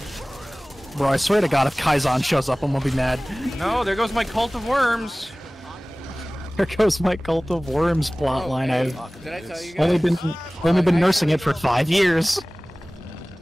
Bro, I swear to God, if Kaizen shows up, I'm gonna be mad. No, there goes my cult of worms. There goes my Cult of Worms Oh, plotline. hey, I've did I tell you guys? only been only been nursing it for five years.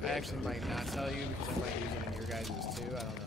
I actually might not tell you because I might use it in your guys' too. I don't know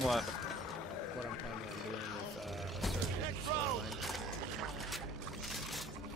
What? what I'm planning on doing with uh, a certain.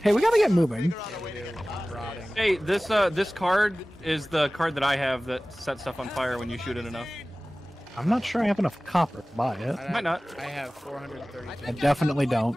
Hey, we gotta get moving. Yeah, we do. I'm rotting. Hey, this uh this card is the card that I have that sets stuff on fire when you shoot it enough. I'm not sure I have enough copper to buy it. I Might not. I have 432. I definitely don't.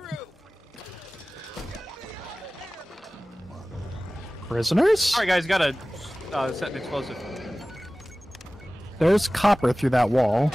Prisoners? All right, guys, gotta uh, set an explosive. There's copper through that wall.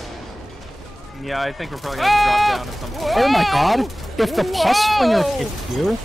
Yeah, I think we're probably gonna have to drop down at some point. Oh my god! If the pus slinger hits you,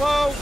Whoa!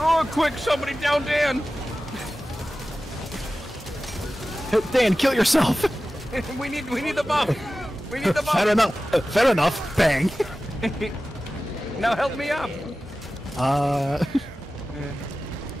Oh, quick! Somebody down Dan! Dan, kill yourself. we need we need the buff. We need the bomb! Fair enough. Fair enough. Bang. now help me up. Uh,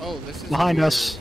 Oh, this is behind weird. us.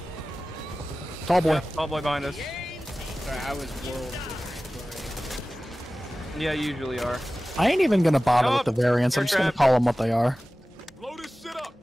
Tall boy. Yeah, tall boy behind us. Sorry, I was world. Yeah, you usually are. I ain't even gonna bother Nope. with the variants. I'm just gonna call them what they are. Blow this shit up.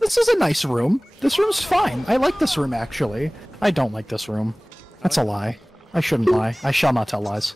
This is a nice room. This room's fine. I like this room actually. I don't like this room. That's a lie. I shouldn't lie. I shall not tell lies.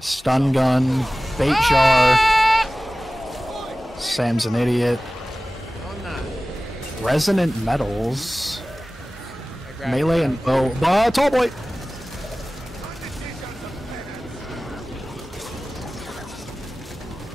Stun gun, bait jar. Ah! Sam's an idiot. Not. Resonant metals. Melee and bow. Uh, tall boy.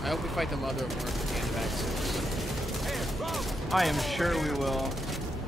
I hope we fight the mother of Murph at the end of Act 6. I am sure we will.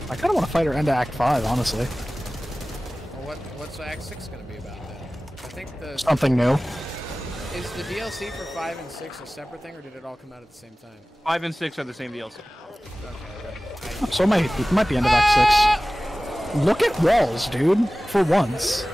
I kind of want to fight her into Act Five, honestly. Well, what, what's Act 6 going to be about then? I think the... Something new. Is the DLC for 5 and 6 a separate thing, or did it all come out at the same time? Five and six are the same DLC. So it might, it might be end of Act Six. Look at walls, dude. For once.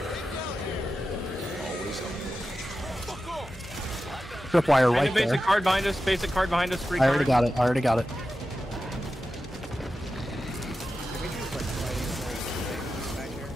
Tripwire Right right basic there. card behind us. Basic card behind us. Free I already card. got it. I already got it. Demitri's like fighting things back here.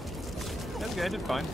That's good. I did fine.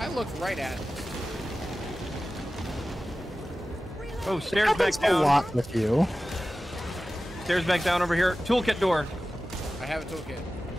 I looked right at it. Oh, stairs back Happens a down. lot with you. Stairs back down over here. Toolkit door. I have a toolkit.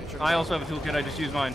Sure I also have a toolkit. I just used mine.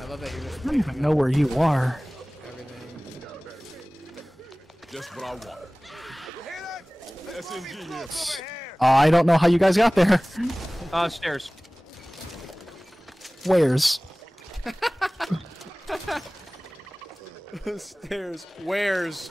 I love that you're just I don't even know where you are. everything. Just what I want. SMG here. Uh, I don't know how you guys got there. Uh, stairs. Where's? Stairs. Where's?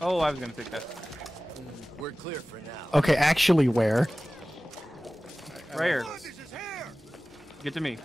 Oh, I was gonna take that. We're clear for now. Okay, actually, where? Right here. Get to me.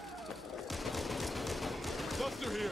Duster here.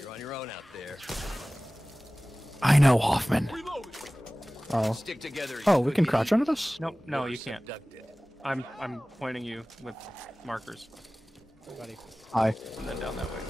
You're on your own out there. I know Hoffman. Oh. Stick together. Oh, we can crouch under this? Nope. No, you can't. I'm I'm pointing you with markers, Buddy. Hi. and then down that way.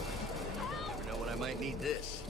Never know when I might need this.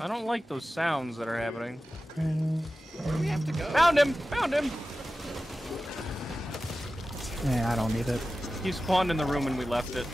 I don't like those sounds that are happening. Where do we have to go? Found him! Found him! Yeah, I don't need it. He spawned in the room and we left it.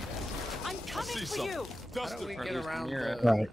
I'm coming for something. you. How do Duster. we get around near the... Right.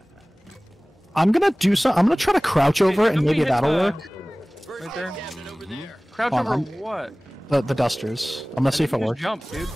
I'm gonna do some. I'm gonna try to crouch over it, and maybe that'll the- work. Right there. aid cabinet over there. Crouch Hold over on. what? The the dusters. I'm gonna see if it works. Jump, dude.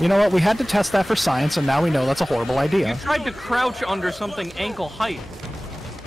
You know what? We had to test that for science, and now we know that's a horrible idea. You tried to crouch under something ankle height.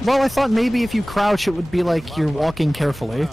Well, I thought maybe if you crouch, it would be like you're walking carefully.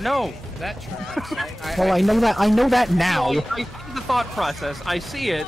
No. That tracks. I, I, Well, I know that. I know that now. I see the thought process. I see it.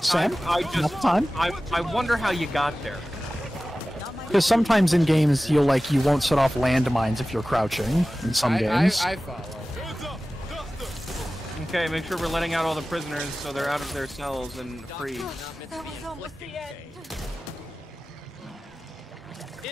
Sam, I, I enough just time. I, I wonder how you got there. Because sometimes in games, you'll like you won't set off landmines if you're crouching. In some I, games. I, I follow. Hands up. Duster. Okay, make sure we're letting out all the prisoners so they're out of their cells and free. That was almost the end.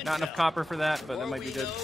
Not enough copper for that, but that might be good. know,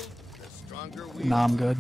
the stronger we Nah, I'm good.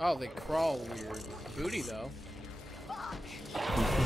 Oh, they crawl weird. Booty, though.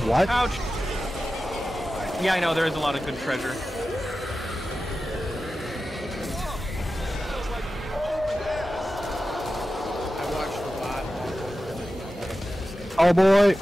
What? Ouch! Yeah, I know, there is a lot of good treasure. I watched a lot. Oh boy.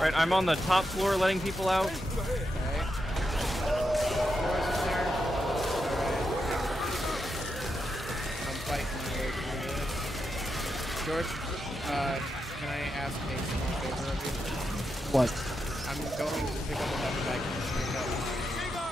Right, I'm on the top floor letting people out. Okay. Doors in there. Alright. I'm fighting my way through this. George, uh, can I ask a small favor of you? What? I'm going to pick up a weapon bag and pick up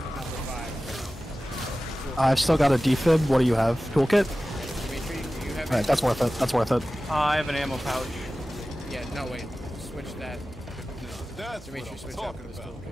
my number five. I've still got a defib. What do you have? Toolkit? Demitri, do you have Alright, that's worth it. That's worth it. Uh, I have an ammo pouch. Yeah, no, wait. Switch that. That's what Demitri, I'm switch up talking with this about.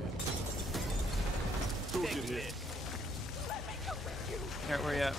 toolkit. Toolkit here. Here, where you at?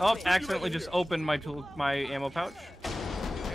Oh, accidentally just opened my tool, my ammo pouch. Yeah,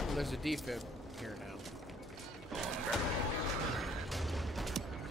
well, there's a defib here now.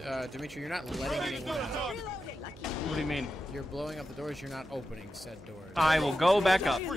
uh, Demitri, you're not letting anyone out. What do you mean? You're blowing up the doors. You're not opening said doors. I will go back up.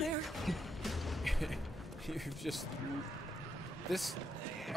You've just this.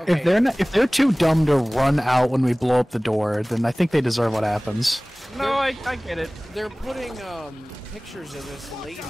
Okay. If they're not, if they're too dumb to run out when we blow up the door, then I think they deserve what happens. No, I, I get it. They're putting um, pictures of this lady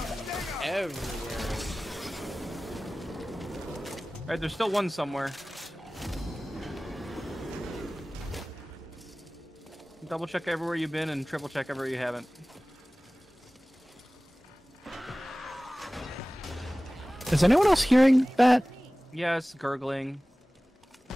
everywhere. Alright, there's still one somewhere. Double check everywhere you've been and triple check everywhere you haven't. Is anyone else hearing that? Yes, gurgling.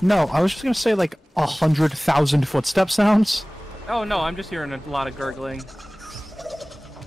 No, I was just gonna say like a hundred thousand footstep sounds. Oh no, I'm just hearing a lot of gurgling.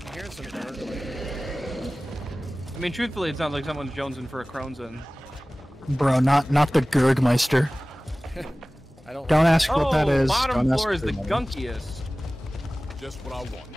I'm hearing some gurgling. I mean, truthfully, it sounds like someone's jonesing for a Kronzen. Bro, not not the Gurgmeister. I don't. Don't ask Oh, what that oh, is. bottom Don't ask floor is the what that is. gunkiest. Just what I want.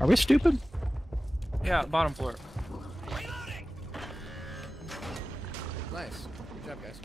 Are we stupid? Yeah, bottom floor. Nice. Good job, guys.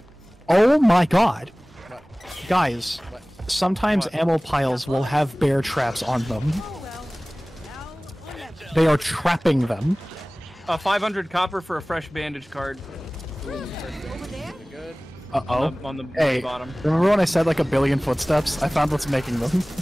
Oh my god. What? Guys, What? sometimes What? ammo piles will have bear traps on them. They are trapping them. Uh, 500 copper for a fresh bandage card Uh oh. on the, on the Hey, bottom. remember when I said like a billion footsteps? I found what's making them.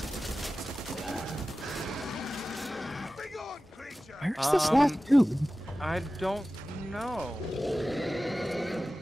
Where's this Um, last dude? I don't know.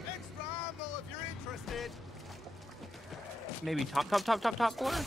Extra ammo if you're interested. Maybe top, top, top, top, top corner?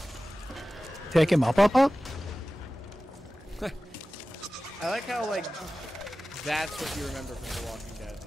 Take him up, up, up? I like how like that's what you remember from The Walking Dead.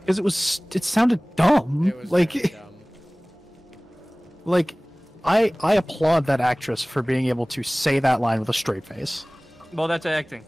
Because it was, it sounded dumb. It was like, very dumb. like, I I applaud that actress for being able to say that line with a straight face. Well, that's acting.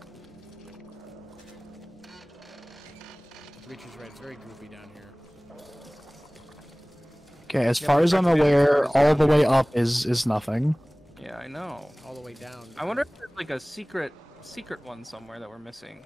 Okay, as Yeah, far as I'm aware, all the way up is is nothing. Yeah, I know. All the way down. I wonder if there's like a secret, secret one somewhere that we're missing.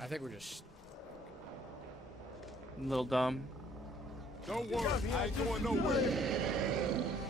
I think we're just. A little dumb. Don't worry, I ain't going nowhere.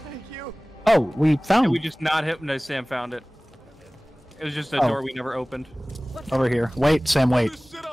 Thank you. Oh, we found Did we just not hypnotize Sam found it? It was just a Oh. door we never opened. over here. Wait, Sam, wait. Just sit.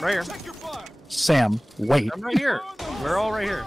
Right here. Check your fire. Sam, wait. I'm right here. We're all right here.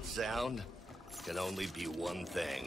That sound can only be one thing.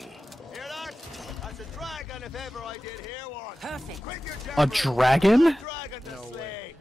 Hear that? That's a dragon if ever I did hear one. Perfect. Quick your A dragon? Dragon No way. slay.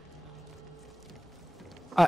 Uh,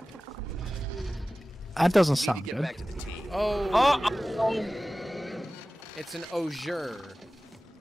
that doesn't sound good. back to the team. Oh. Oh, oh, It's an ogre.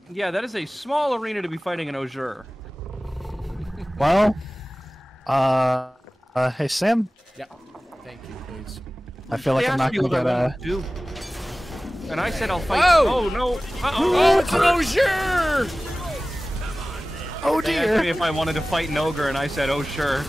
yeah, that is a small arena to be fighting an ogre. Well, uh, uh, hey Sam, I feel like They I'm not gonna get I a. wanted do. And I said I'll fight. Whoa! Oh no! Oh, Uh-oh. it's an ogre! Oh They asked me dear. if I wanted to fight an ogre, and I said, "Oh sure."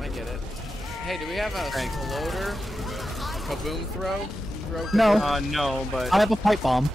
I get it. Hey, do we have a Thanks. exploder? Kaboom throw? throw No. Uh, no, but I have a pipe bomb.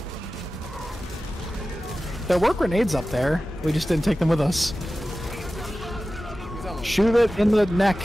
There were grenades up there. We just didn't take them with us. Shoot it in the neck.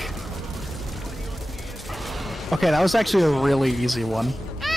Okay, that was actually a really easy one.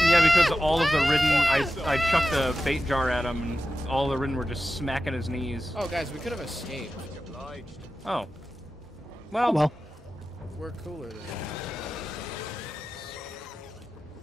yeah, because all of the ridden, I I chucked a bait jar at him, and all the ridden were just smacking his knees. Oh, guys, we could have escaped. Oh. Well, Oh well. We're cooler than that.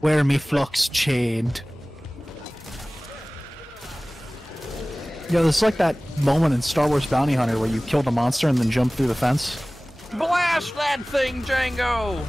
Wear me flux chained. Yo, this is like that moment in Star Wars Bounty Hunter where you kill the monster and then jump through the fence. blast that thing, Jango!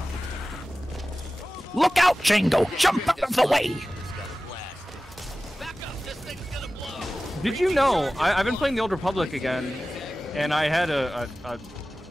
Look out, Jango! Jump out of the way! Did you know? I, I've been playing the Old Republic again, and I had a, a, a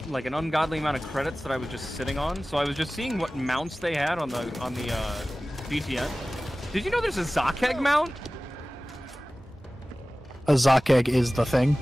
like an ungodly amount of credits that I was just sitting on. So I was just seeing what mounts they had on the on the uh, GTN. Did you know there's a Zakeg mount? A Zakeg is the thing.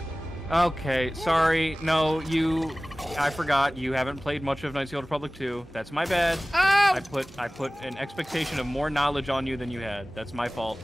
Okay, sorry. No, you. I forgot. You haven't played much of Knights of the Old Republic 2. That's my bad. Oh! I put I put an expectation of more knowledge on you than you had. That's my fault.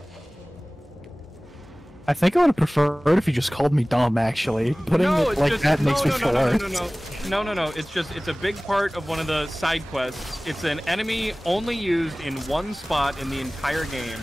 I think I would have preferred if you just called me dumb. Actually, putting no, it it's like just, that no, makes no, me no, feel no, worse. no, no, no, no, no, no. It's just it's a big part of one of the side quests. It's an enemy only used in one spot in the entire game,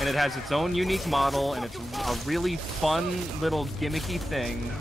and it has its own unique model, and it's a really fun little gimmicky thing.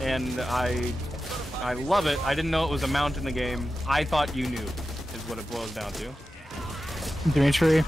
And I, I love it. I didn't know it was a mount in the game. I thought you knew, is what it boils down to. Demitri,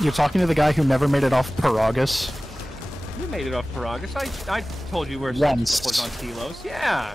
you're talking to the guy who never made it off Peragus. You made it off Peragus. I, I told you where Once. was on Telos. Yeah.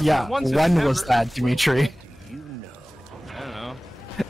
Yeah, Once when was never- that, Demitri? I don't know.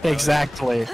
exactly.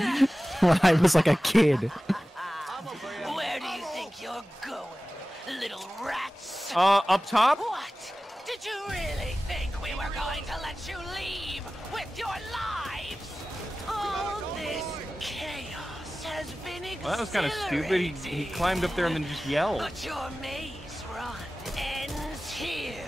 When I was like a kid. Where do you think you're going, little rats? Uh, up top. What? Did you really think we were going to let you leave with your lives? All this chaos has been Well, that was kind of stupid. He, he climbed up there and then just yelled. But your maze run ends here.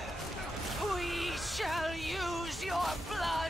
We shall use your blood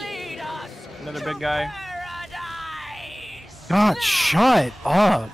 lead us Another big guy. paradise. God, shut up.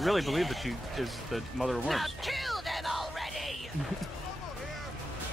Really believe that she is the mother of Now worms. kill them already.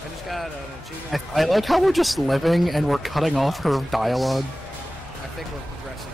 I just got uh, an achievement. I, I like how we're just living and we're cutting off her dialogue. I think we're progressing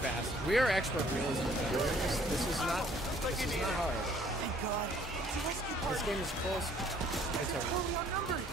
fast. We are expert realism. This, this is not. This is not hard. Thank God. It's a rescue This game is close. It's a, Totally outnumbered.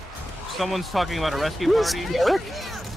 Someone's talking about a rescue Who's party. Derek?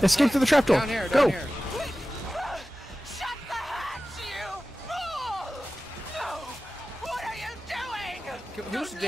Escape through the trapdoor. down here. Go. Down here.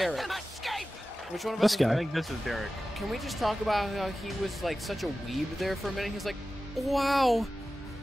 Derek? Let them escape! Which one of This us? is- I guy. think this is Derek. Can we just talk about how he was like such a weeb there for a minute? He's like, wow.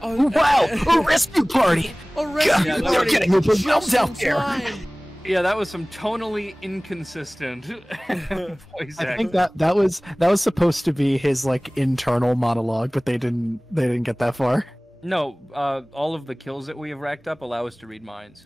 Oh, Wow, a rescue party! A rescue Yeah, they're getting overwhelmed out there. time. Yeah, that was some tonally inconsistent voice I think that that was that was supposed to be his like internal monologue, but they didn't they didn't get that far. No, uh, all of the kills that we have racked up allow us to read minds.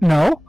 No,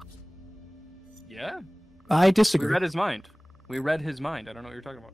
Yeah, I disagree. we read his mind. We read his mind. I don't know what you're talking about.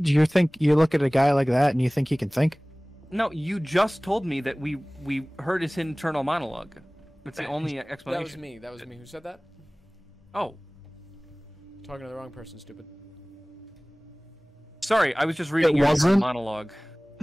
Do you think you look at a guy like that and you think he can think? No, you just told me that we we heard his internal monologue. That's the only explanation. That was me. That was me who said that. Oh, Talking to the wrong person, stupid. sorry. I was just reading your wasn't? monologue.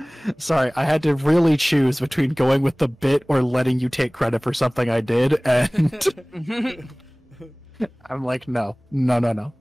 Sorry, I had to really choose between going with the bit or letting you take credit for something I did, and I'm like, no, no, no, no.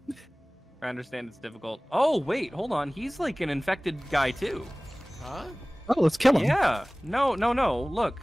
I understand it's difficult. Oh wait, hold on. He's like an infected guy too. Huh? Oh, let's kill him. Yeah. No, no, no. Look.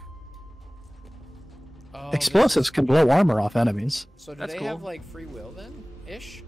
Oh, Explosives can blow armor off enemies. So do That's they cool. have like free will then? Ish.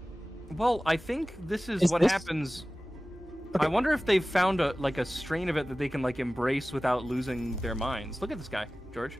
Well, I think this is, Is what this- happens. Okay. I wonder if they've found a like a strain of it that they can like embrace without losing their minds. Look at this guy, George.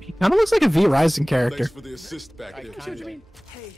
He kind of looks like a V Rising character. Thanks for the assist back I there. kinda. Hey,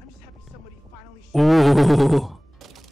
I'm just happy somebody finally showed Ooh,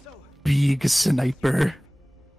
So, big sniper.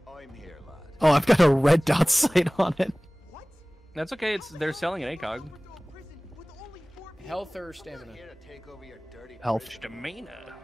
I'm here, lad. Oh, I've got a red dot sight on it. what? That's okay. It's they're selling an ACOG. We're going to a prison with only four people. Health or stamina? Here to take over your dirty Health. Stamina.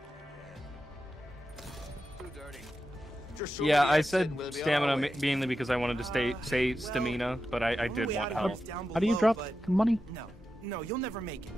Yeah, me the I said we'll stamina our ma- way. mainly because I wanted to stay say stamina, but I, I did want out of health. reach How do you drop but money? No, no, you'll never make it.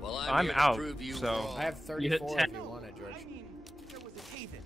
Well, I'm, I'm out, prove you so- wrong. I have You hit 34 10. if you want it, George. I mean, there was a haven.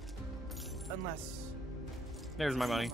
Unless. There's my money.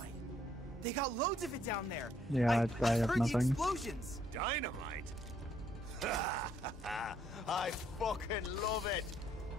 They got loads of it down there. Yeah, I, I- I have heard the nothing. explosions. Dynamite. I fucking love it.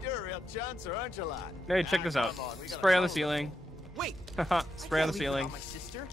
You're a real chancer, aren't you, lad? Hey, check Ah, this out. on, Spray on the follow ceiling. Wait. Haha, I spray on the ceiling. My sister.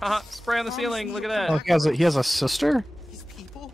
Haha, spray on the ceiling. Look at that. Oh, he has a he has a sister. These people,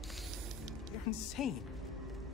they're insane.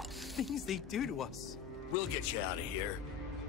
Things they do to us. We'll get you out of here,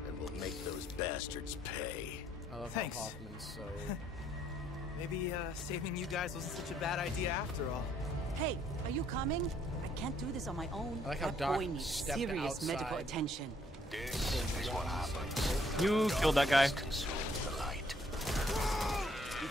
and we'll make those bastards pay. Thanks. how Hoffman's so. Maybe uh, saving you guys wasn't such a bad idea after all. Hey, are you coming? I can't do this on my own. I like how that Doc boy needs stepped serious medical outside. attention. You killed that guy. Use that card to hold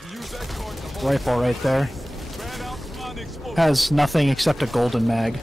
Rifle right there. fan out spawn explosive. Has nothing except a golden mag.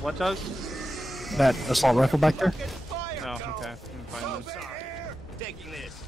What does? That assault rifle back there. Oh, okay. I'm fine then.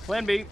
Plan B.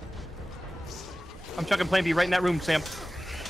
I'm chucking Plan B right in that room, Sam.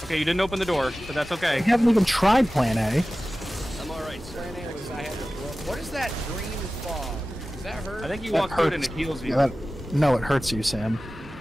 Okay, you didn't open the door, but that's okay. I haven't even tried Plan A. Plan A was I had to What is that green fog? Does that hurt? I think you That walk through it and it heals you. Yeah, that- no, it hurts you, Sam.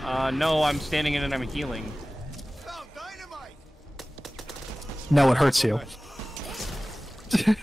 Uh, no, I'm standing in it and I'm healing. No, it hurts you.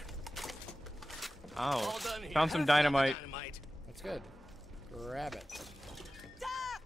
Oh, found some dynamite. That's good. Grab it.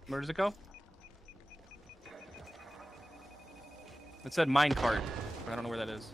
Where does it go? It said minecart, but I don't know where that is.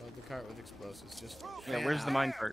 Load the cart with explosives. Just Yeah, where's the out. minecart?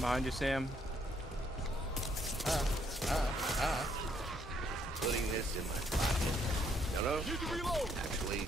Behind you, Sam. Ah, ah. Putting this in my pocket. Hello? Actually,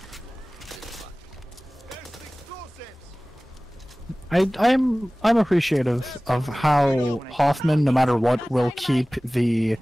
I, I'm I'm appreciative of how Hoffman, no matter what, will keep the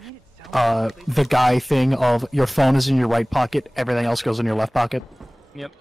uh, the guy thing of your phone is in your right pocket, everything else goes in your left pocket. Yep.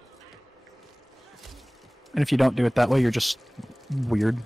And if you don't do it that way, you're just weird.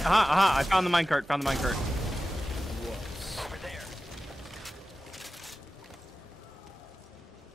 Aha, aha! I found the minecart. Found the minecart. whoops.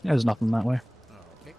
There's nothing that way. Oh, okay.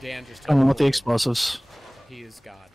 Dan just. Come on with the explosives. He is God.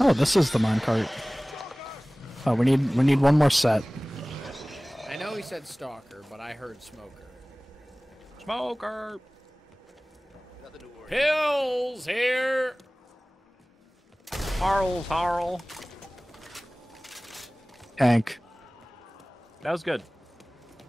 Oh, this is the minecart. Oh, we need we need one more set. I know he said stalker, but I heard smoker. Smoker. Pills here. Harl, Harl. Tank. That was good.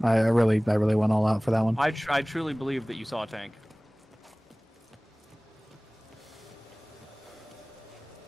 I, I really I really went all out for that one. I, tr I truly believe that you saw a tank.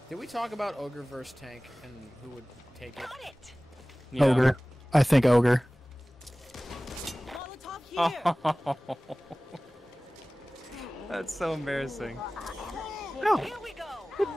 Did we talk about ogre versus tank and who would take it? Yeah. Ogre. I think ogre. Molotov. That's so embarrassing. No. Here we go.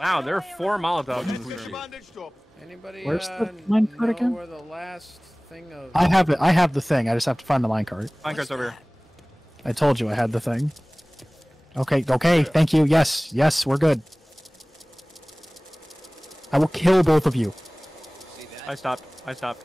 Wow, there are four Molotovs in this room. Anybody Where's uh, the minecart know again? where the last thing of I have it. I have the thing. I just have to find the minecart. Minecart's over here. I told you I had the thing. Okay, okay, thank you. Yes, yes, we're good. I will kill both of you. I stopped. I stopped.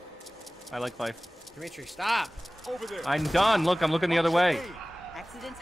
I like life. Demitri, stop! Over there. I'm done. Look, I'm looking the other way.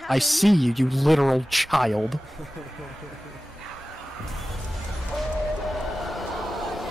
I see you, you literal child.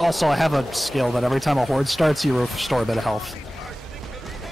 Also, I have a skill that every time a horde starts, you restore a bit of health.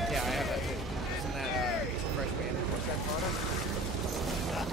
Yeah, I have that too.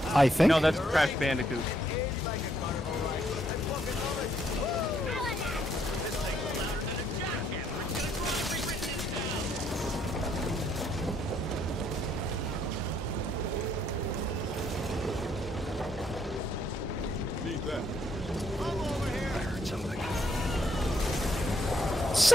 That uh, I think. No, that's Crash Bandicoot.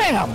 Sam!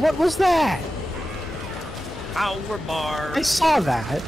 What was that? Power bar. I saw that.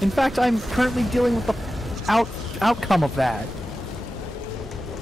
In fact, I'm currently dealing with the out outcome of that.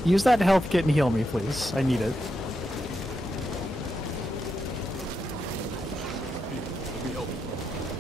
Use that health kit and heal me, please. I need it.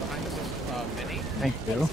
Behind us is uh, Minnie. Thank you.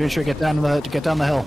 The track. You sure get down the to get down the hill.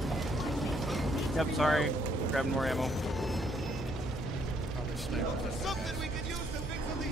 Yep, sorry. Grabbing more ammo.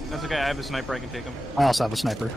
That's okay. I have a sniper. I can take him. I also have a sniper. Make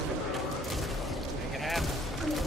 it happen.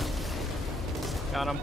Got him.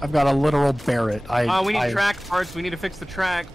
I've got a literal Barrett. I. Uh, we need I- track parts. We need to fix the track.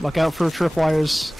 Look out for tripwires.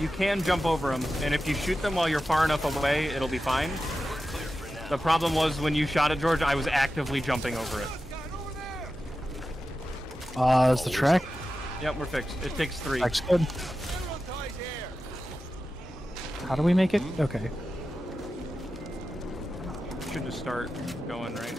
You can jump over them, and if you shoot them while you're far enough away, it'll be fine. The problem was when you shot at George, I was actively jumping over it. Uh, is the track? Yep, we're fixed. It takes three. Track's good. How do we make it? Okay. Should just start going, right?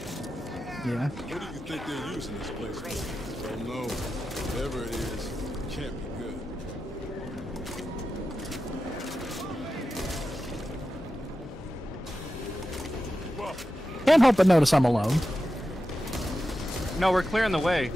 Yeah. What do you think they're using this place for? Don't know. Whatever it is, can't be Can't help but notice I'm alone. No, we're clearing the way.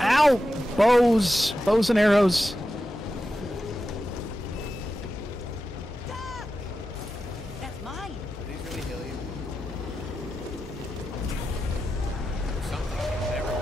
Ow! Bows! Bows and arrows. That's mine. Do these really heal you? Something. There we go.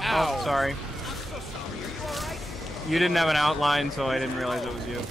Oh, sorry. You didn't have an outline, so I didn't realize it was you. The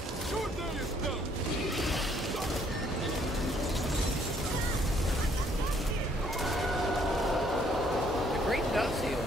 green does heal you.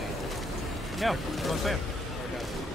Yeah, that's what I'm saying. Or does it?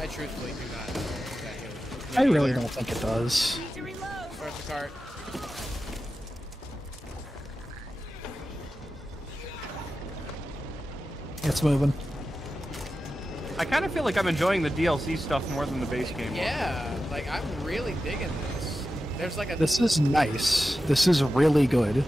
I truthfully do not know if that heals. I really don't think it does. Start the cart. It's moving. I kind of feel like I'm enjoying the DLC stuff more than the base game. Yeah, like I'm really digging this. There's like a This is nice. This is really good.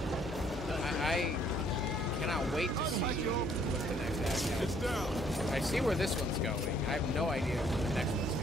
I, I cannot wait to see what the next act is. I see where this one's going. I have no idea where the next one's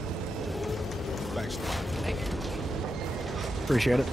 going. Thanks. Thank you. Appreciate it.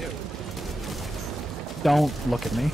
I do. Don't look at me.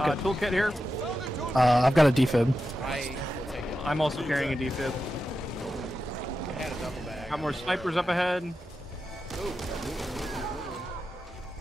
Uh, Okay. toolkit here. Uh, I've got a defib. I will take it. I'm also carrying a defib. I had a double bag. Got more snipers up ahead.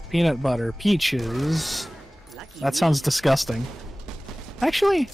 Peanut butter. Peaches. That sounds disgusting. Actually,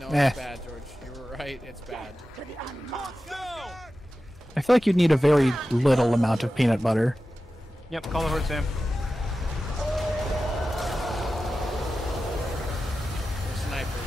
No, Eh. it's bad, George. You were right. It's bad. I feel like you'd need a very little amount of peanut butter. Yep, call the horde, Sam. They're snipers.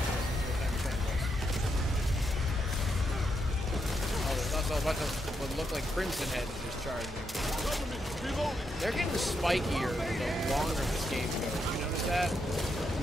Oh, there's also a bunch of what look like crimson heads just charging. They're getting spikier the longer this game goes. You notice that?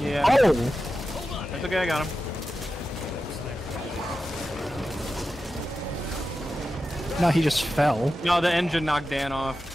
Yeah. Oh! That's okay, I got him. No, he just fell. No, the engine knocked Dan off.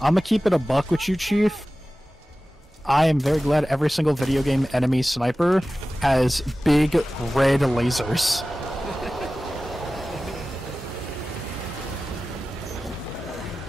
I'm gonna keep it a buck with you, Chief. I am very glad every single video game enemy sniper has big red lasers.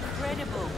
Incredible.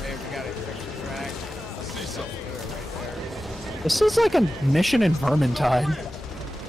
Hey, we got it. Fix the track. I see something. Do it right there. This is like a mission in Vermintide.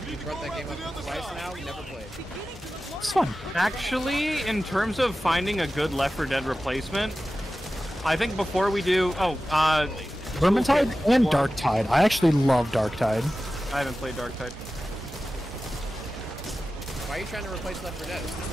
You brought that game up twice now. Never played. It's fun. Actually, in terms of finding a good Left 4 Dead replacement, I think before we do, oh, uh, Vermintide and Dark Tide. I actually love Dark Tide. I haven't played Dark Tide. Why are you trying to replace Left 4 Dead? It's not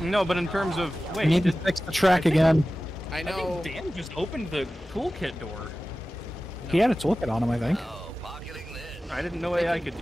annoying. No, but in terms of We wait, need to fix the track I think- again. I I know. think Dan just opened the toolkit door. He had its looking on him, I think. Oh, pocketing this. I didn't know AI could.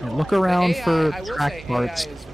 And look around AI for track parts. Is,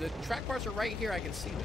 the track parts are right here. I can see them.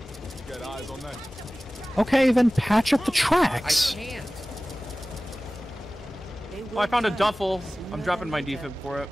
You got eyes on that? Okay, then patch up the I tracks. can't. Oh, I found a duffel. I'm dropping my later. defib for it.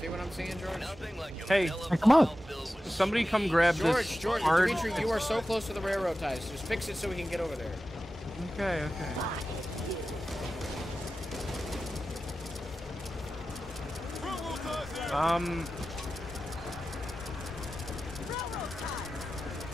See what I'm seeing, George? Like Hey, come check 'em out. ball filled with Somebody come grab this George, George, hard. Demitri, you are so close to the railroad ties. Just fix it so we can get over there. Okay, okay. Um,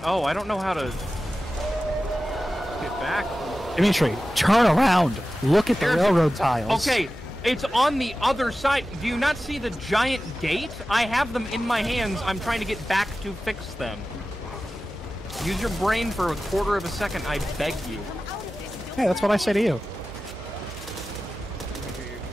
Oh, I don't know how to get back. Demitri, turn around. Look at the There's- railroad tiles. Okay, it's on the other side. Do you not see the giant gate? I have them in my hands. I'm trying to get back to fix them. Use your brain for a quarter of a second, I beg you. Hey, that's what I say to you. You,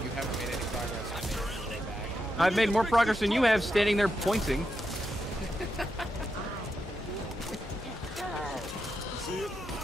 you haven't made any progress. I made it back. I've made more progress than you have standing there pointing.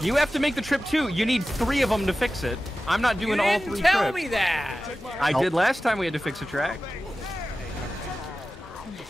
You have to make the trip too. You need three of them to fix it. I'm not doing all didn't three tell trips. me that. I did last time we had to fix a track.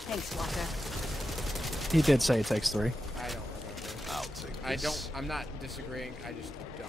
Thanks, Walker. He did say it takes three. I don't remember. I'll take I don't. I'm not disagreeing. I just don't. think-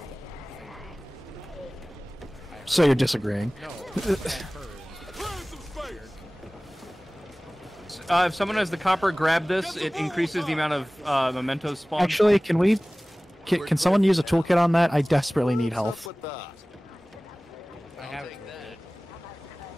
So you're disagreeing. No. Uh, if someone has the copper, grab this. It increases the amount of uh, mementos spawn. Actually, can we? Can, can someone use a toolkit on that? I desperately need health, I have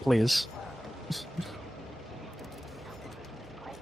please.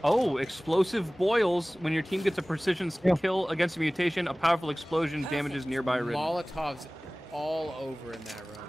Oh, explosive boils. When your team gets a precision s- Yeah. kill against a mutation, a powerful explosion damages nearby ridden. Molotovs all over in that room.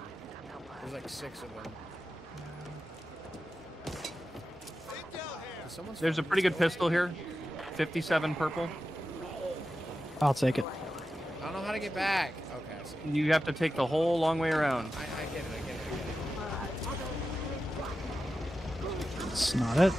There's like six of them. There's a pretty good pistol here. 57 purple. I'll take it. I don't know how to get back. Okay, I see. You have to take the whole long way around. I, I get it. I get it. I get it. It's not it.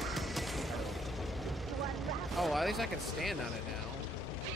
Oh, well, at least I can stand on it now.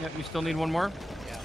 Yep, you still need one more? Yeah.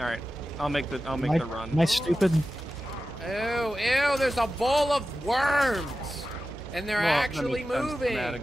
All right. I'll make the I'll make Am the run. am I stupid? Ew, ew, there's a bowl of worms! And they're Well, actually makes sense moving.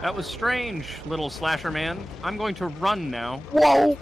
That was strange, little slasher man. I'm going to run now. Whoa!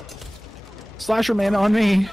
Slasher man on me.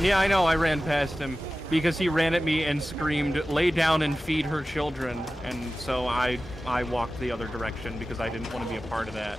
Yeah, I know. I ran past him because he ran at me and screamed, "Lay down and feed her children." And so I I walked the other direction because I didn't want to be a part of that.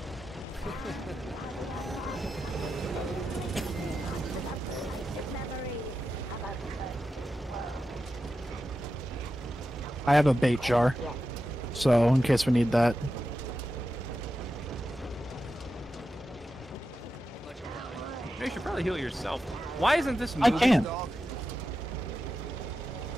I have a bait jar, so in case we need that. You should probably heal yourself. Why isn't this I moving? can.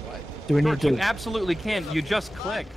What? Do we need George, you to? absolutely can. You just click.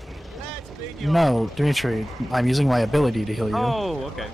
No, Demitri. I'm using my ability to heal you. Oh, okay.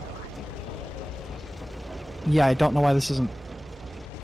Yeah, I don't know why this isn't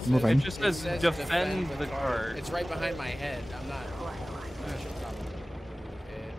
It moving. just It says, says defend the card. It's right behind my head. I'm not. I should probably move it.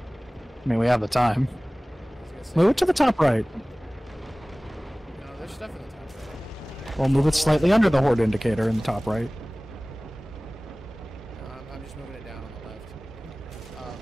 I mean, we have the time. I was gonna say- Move it to the top right. No, there's stuff in the top right. We'll move it slightly under the horde indicator in the top right. No, I'm, I'm just moving it down on the left. Um,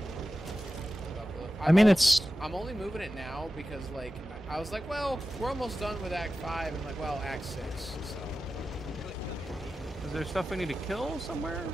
I mean, I'm it's I'm only moving it now because, like, I was like, well, we're almost done with Act 5, and like, well, Act 6, so. Is there stuff we need to kill somewhere?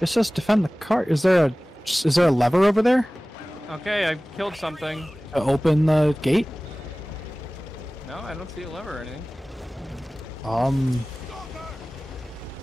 it says defend the cart. Is there a is there a lever over there Okay, I killed something. to open the gate? No, I don't see a lever or anything. Um,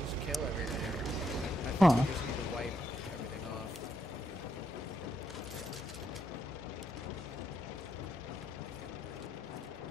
Just kill everything. I Huh. just need to wipe everything off.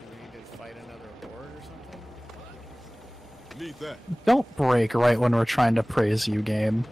Do we need to fight another horde or something? Need that. don't break right when we're trying to praise you, game.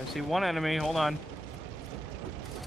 I see one enemy. Hold on.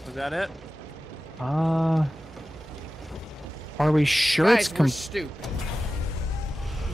Was that it? Uh, are we sure Guys, it's we're com- stupid.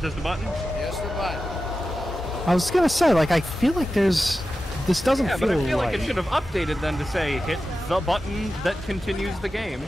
Just a button? Yes, the button. I was gonna say, like, I feel like there's. This doesn't Yeah, feel, but I feel like right. it should have updated then to say hit the button that continues the game.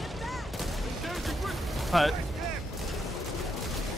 But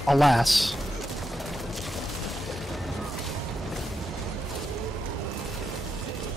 Alas.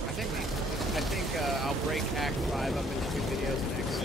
I think I think uh, I'll break Act Five up into two videos next.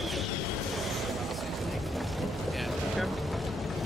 And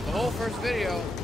the whole first video was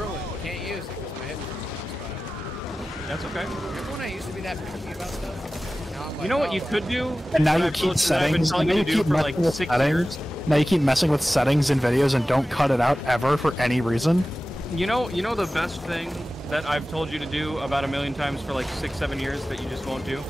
ruined. Can't use it because my head was that's okay. Remember when I used to be that picky about stuff? Now I'm like, You know what oh, you could do? And now you keep told- that I've been settings. Now you you to do keep messing like with settings. years. Now you keep messing with settings in videos and don't cut it out ever for any reason. You know, you know the best thing that I've told you to do about a million times for like six, seven years that you just won't do?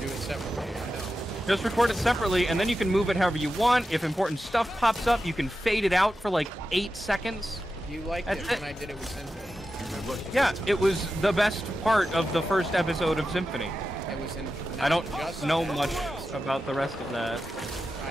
Do it separately. I know. Just record it separately, and then you can move it however you want. If important stuff pops up, you can fade it out for like eight seconds. You liked That's it when. I did it with Symphony. Yeah, it was the best part of the first episode of Symphony. It was in. I don't just know much about the rest of that.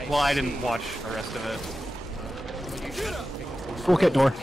Well, I didn't watch the rest of it. Well, you should. Door.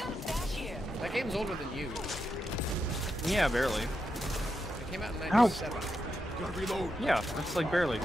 That game's older than you. Yeah, barely. It came out in Ow. '97. Gotta. Yeah, that's like barely.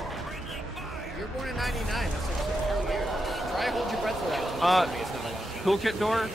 You were born in '99. That's like six years. Try hold your breath for that. one. Uh, It's not a lot. Toolkit door.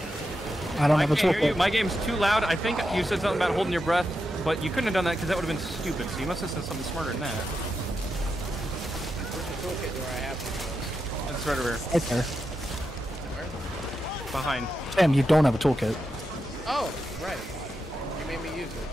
I don't I have a can't hear you. toolkit. My game's too loud. I think you said something about holding your breath, but you couldn't have done that because that would have been stupid. So you must have said something smarter than that. Where's the toolkit door I have one of It's right over here, Right there. Where? behind. Sam, you don't have a toolkit. Oh, right. You made me use it.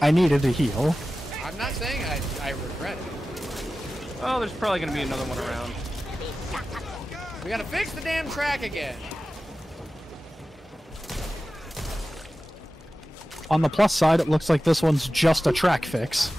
I needed to heal. I'm not saying I, I regret it. Oh, there's probably gonna be another one around. We gotta fix the damn track again. On the plus side, it looks like this one's just a track fix.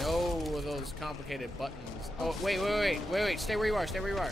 No those complicated buttons. Oh, wait, wait, wait, wait, wait. Stay where you are. Stay where you are.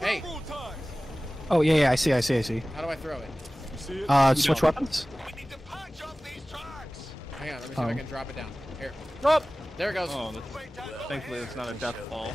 Hey, Oh, yeah, yeah, I see, I see, I see. how do I throw it? See it? Uh, switch weapons? Hang on, let me see if Oh. I can drop it down. Here. Oh, There it goes. oh that's, thankfully it's not a death fall.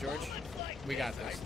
George, we got this.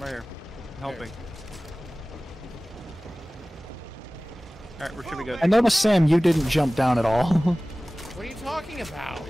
Right here, helping. All right, we should be good. I noticed, Sam, you didn't jump down at all. What are you talking about?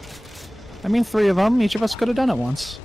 I mean, three of them. Each of us could have done it once.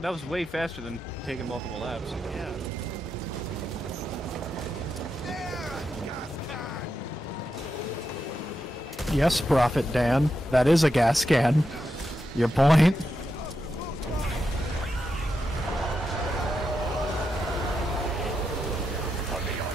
That was way faster than taking multiple laps. Yeah. Yes, Prophet Dan. That is a gas can. Your point.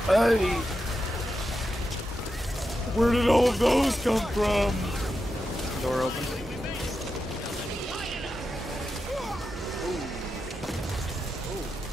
Hey! Where did all of those come from? Door open.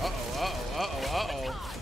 Uh-oh, uh-oh, uh-oh, uh-oh.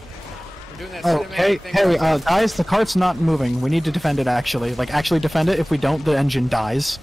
We're doing that Oh, cinematic hey, thing. hey, uh, guys, the cart's not moving. We need to defend it, actually. Like, actually defend it. If we don't, the engine dies.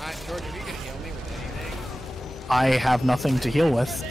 Alright, George, are you gonna heal me with anything? I have nothing to heal with.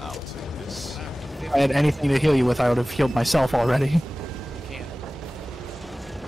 I'll take this. If I had anything to heal you with, I would have healed myself already. Can't.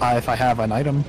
Uh, if I have an item.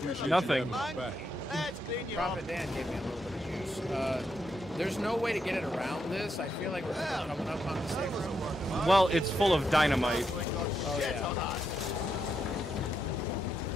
Appreciate Nothing. You having my back. Prophet Dan gave me a little bit of juice. Uh, there's no way to get it around this. I feel like we're coming up on the safe room. Well, it's full of dynamite, Oh, yeah.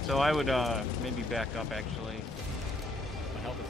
So I would uh maybe back up actually.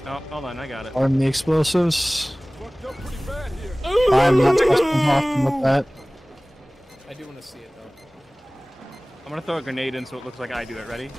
Oh, hold on, I got it. Arm the explosives. Fucked up pretty bad here. I'm not trusting with that. I do want to see it, though. I'm gonna throw a grenade in so it looks like I do it. Ready?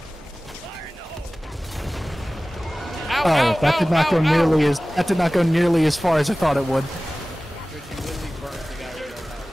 Ow, Oh, ow, that ow, did not ow, go ow. nearly as that did not go nearly as far as I thought it would. George, you literally burnt the guy with no health.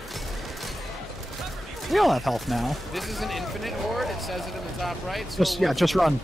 We all have health now. This is an infinite horde. It says it in the top right. So Just yeah, just run.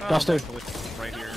Oh, Dusted. thankfully, Right here.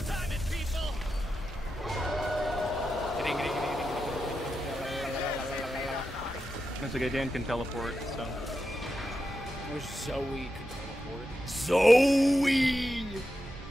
That's okay. Dan can teleport. So. getting. Wish Zoe could teleport. Zoe!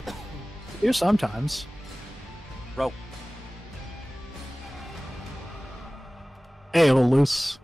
Do sometimes. Row. Hey, little loose.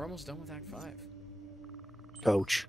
We're almost done with Act 5. Coach.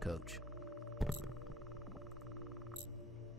Coach.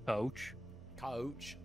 Coach. Coach.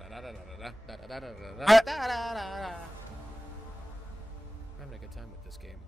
I'm having a good time with this game.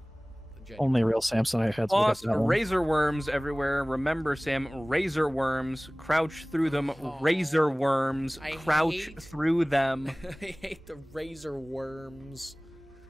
Genuinely. Only real Samsonite heads will get Boss, one. razor worms everywhere. Remember, Sam, razor worms. Crouch through them. Oh, razor worms. I Crouch hate- through them. I hate the razor worms.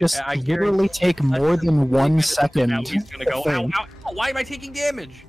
Just I literally take more than one second. He's gonna go. Ow, ow, ow, why am I taking damage?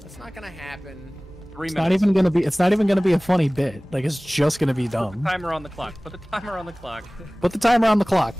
That's not gonna happen. three It's minutes. not even gonna be. It's not even gonna be a funny bit. Like it's just gonna be Put the dumb. timer on the clock. Put the timer on the clock. Put the timer on the clock.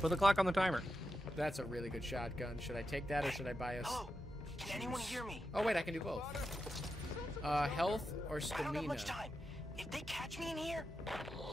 Put the clock on the timer. That's a really good shotgun. Should I take that or should I buy us? Hello? Can anyone hear me? Oh wait, I can do both. Uh, health or stamina? I don't stamina? have much time. If they catch me in here,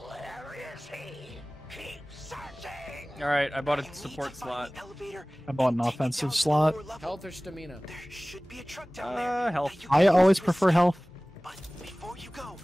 Where is he? Keep searching. All right, I bought I a need support slot. elevator I bought an that takes me offensive down to the slot. Health or stamina? There should be a truck down there. Uh, health. that you can I always prefer escape. health. But before you go,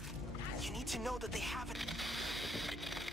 you need to know that they have it.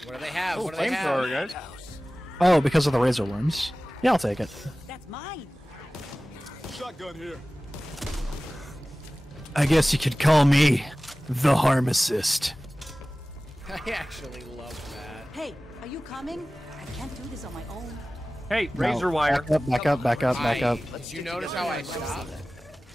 What do they have? Oh, what do they flamethrower, have? guys. Oh, because of the razor worms. Yeah, I'll take it. That's mine. Shotgun here. I guess you could call me the harm assist. I actually love that. Hey, are you coming? I can't do this on my own. Hey, No, razor wire. Back up, back up, back up, back I- up. Did you notice how I stopped?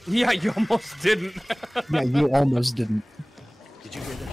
Yeah, you almost didn't. Yeah, you almost didn't. Did you hear that?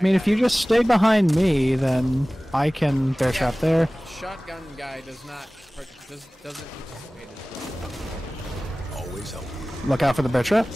I mean, if you just stay behind me, then I can bear trap there. Shotgun guy does not does doesn't participate. Always help. Look out for the bear trap.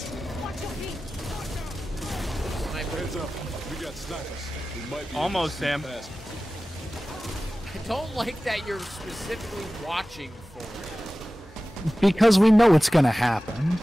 Heads up. We got snipers. We might be Almost, able to Sam. sneak past them. I don't like that you're specifically watching for it. Because we know it's gonna happen.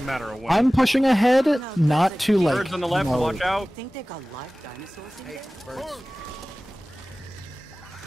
Just a matter of when. I'm pushing ahead, not too late. Birds on the left, you watch out. Think they got live dinosaurs in Hey, birds.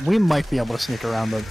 We might be able to sneak around them.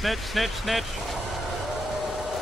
Snitch, snitch, snitch.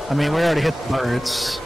I mean, we already hit the birds.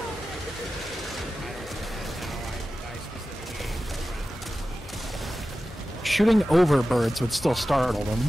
Shooting over birds would still startle them.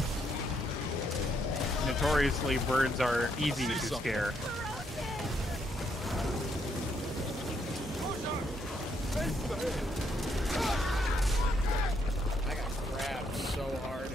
Notoriously, birds are easy to scare. I got grabbed so hard.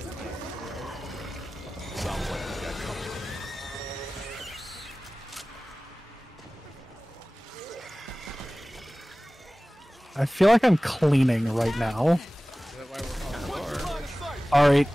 I feel like I'm cleaning right now. Alright.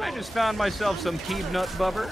I just found myself some peeve nut bubber.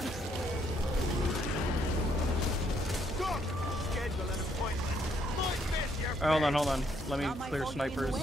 Oh, hold on, hold on. Let me clear fault you're in the snipers.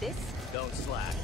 this? Don't slack.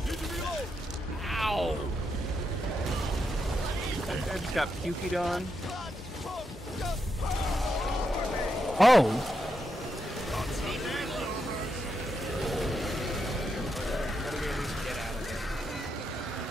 Ow! I just got puked on. Oh!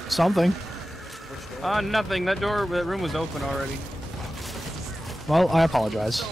Something. Uh, nothing. That door, that room was open already. Well, I apologize.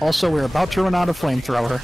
Also, we're about to run out of flamethrower.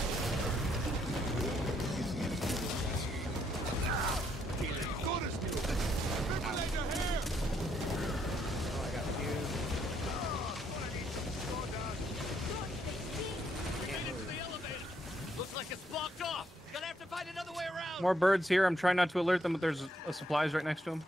Looks like it's blocked off. Gonna have to find another way around. More birds here. I'm trying not to alert them, but there's uh, supplies right next to them.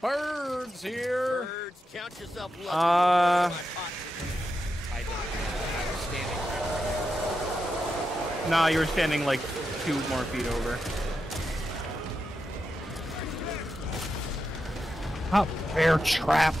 Birds here! Birds, count yourself lucky. Uh, I was standing. nah, you were standing like two more feet over. Oh, bear trap.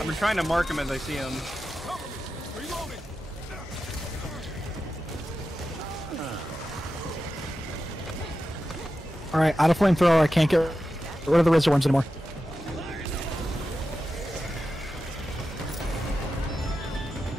I'm trying to mark him as I see him. Alright, out of flamethrower, I can't get rid of the razor worms anymore.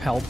Help.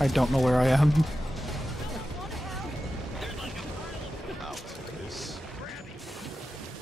I don't know where I am.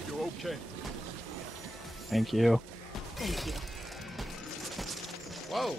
You're okay. Thank you. Thank you. Whoa!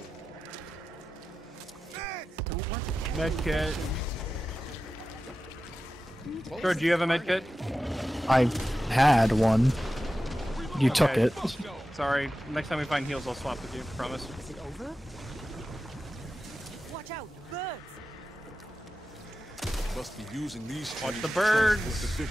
Medkit. What George, do you have a medkit? I had one. You took it. Sorry. Next time we find heals, I'll swap with you. Promise. Is it over? Watch out, birds! Must be using these Watch trees the birds.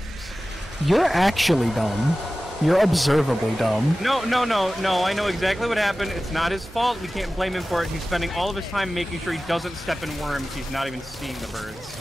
You're actually dumb. You're observably dumb. No, no, no, no. I know exactly what happened. It's not his fault. We can't blame him for it. He's spending all of his time making sure he doesn't step in worms. He's not even seeing the birds.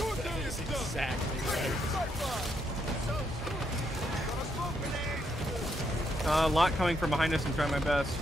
Exactly right. Uh, a lot coming from behind us. I'm trying my best.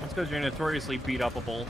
That's because you're notoriously beat upable.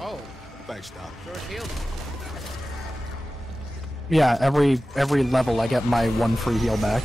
Oh, Thanks, Doc. George healed. Yeah, every every level I get my one free heal back.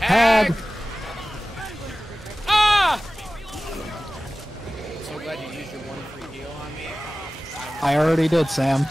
Hag! Hag! Ah! So glad you used your one free heal on me. I already did, Sam.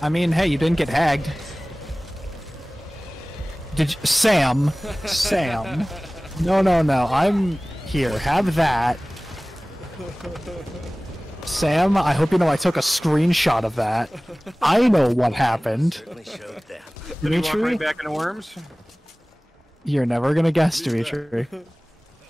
I mean, hey, you didn't get hagged. Did you, Sam? Sam? No, no, no. I'm here. Have that. Sam, I hope you know I took a screenshot of that. I know what happened. Certainly showed them. Did he walk Demitri, right back into worms? you're never gonna guess, Demitri. Oh,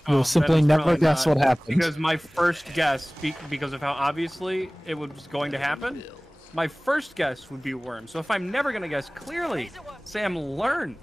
You'll that simply never guess not. what happened. Because my first guess, be because of how obviously it was going to happen, my first guess would be worms. So if I'm never gonna guess, clearly Sam learned.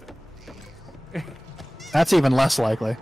That's even less likely.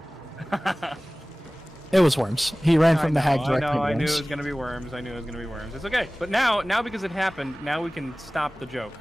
it was worms. He ran I from know, the hag I directly know, I to knew it was gonna be worms. I knew it was gonna be worms. It's okay. But now, now because it happened, now we can stop the joke.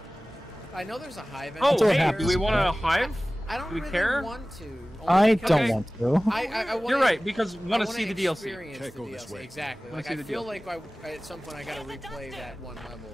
I know there's a hive. Oh, what hey, happens, do we want a hive? I don't do we really care? want to. I don't Okay. want to. I, I, I wanna, You're right because we want to see the DLC. experience Can't the go this DLC. way. Exactly. Like see I the feel DLC. like I, at some point I gotta replay that one level,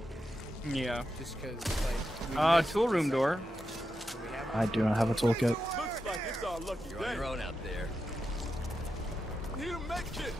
Yeah. just because like. Uh, tool room some- door. do we have- I do not have a toolkit. Looks like it's our lucky You're on your own out there. Need a med kit.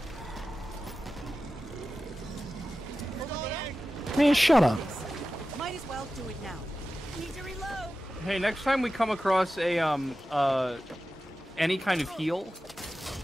Man, shut up. Might as well do it now. Need to reload. Hey, next time we come across a um uh any kind of heal,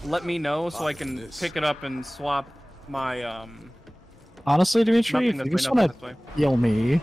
let me know so I can pick it up and swap my um. Honestly, Demitri, if you just want to heal me,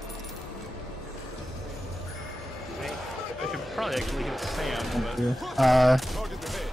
I should probably actually hit Sam, but uh, Target the head.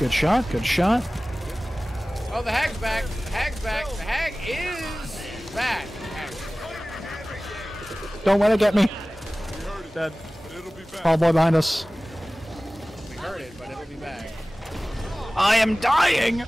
good shot, good shot. Oh, the hag's back. The hag's back. The hag is back. Don't let it get me. dead. But it'll be back. Tall boy behind us. We heard it, but it'll be back. I am dying.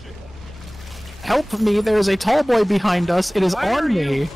Help me! There is a tall boy behind us. It is Why are on you- me.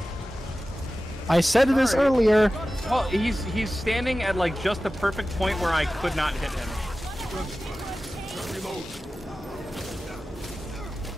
I said this earlier. Well, he's he's standing at like just the perfect point where I could not hit him.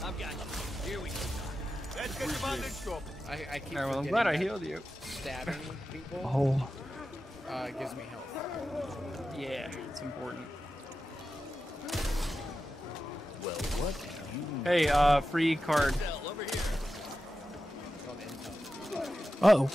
I've got you. Here we go. Let's get the bandage drop. I, I keep Alright, well, I'm glad I healed you. Stabbing people Oh, uh, gives me health. Yeah, it's important. Well, what do you Hey, uh, free card. know? Over here. It's called intel. oh.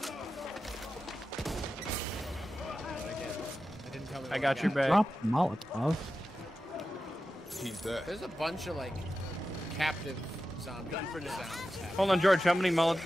I get. I didn't tell me I what got your back. Drop Molotov. He's that. There's a bunch of like captive zombie sounds. happening. Hold on, George. How many molot?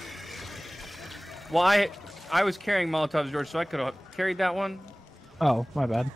Well, I I was carrying Molotovs, George, so I could have carried that one. Oh, my bad.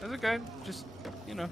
That's okay. Just you know.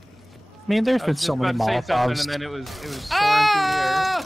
I mean, there's I been so many about to say Molotovs. and then it was it was soaring Ah!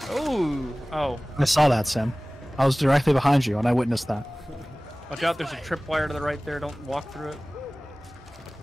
through the air. Oh, oh. I saw that, Sam. I was directly behind you, and I witnessed that. Watch out! There's a tripwire to the right there. Don't walk through it.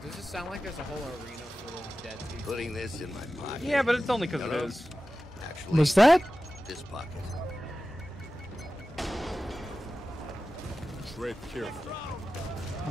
Does it sound like there's a whole arena full of dead people? Putting this in my pocket. Yeah, but it's only because No, it no. is. Actually, Was that? this pocket. Tread carefully.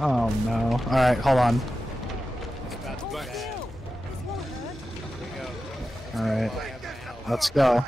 Oh no. All right, hold on. It's about to be bad. Here we go. All right, I have my health. let's go.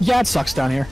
Yeah, it sucks down here.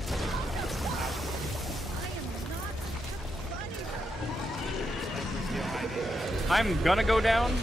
I'm gonna go down. I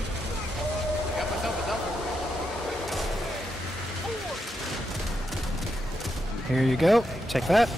got myself a double. Here you go. Take that.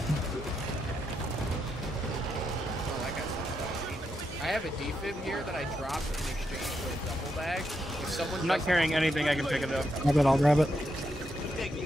That guy's not I have a defib here that I dropped in exchange for a double bag. If someone I'm not doesn't- carrying anything. I can pick it up. Grab it, I'll grab it.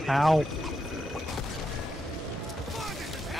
Ow.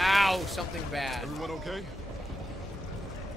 Ow, something bad. Everyone okay?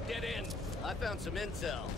Get in. I found some intel.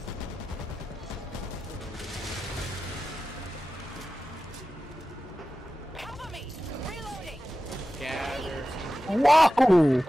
Cover me! Reloading! Gather. Whoa!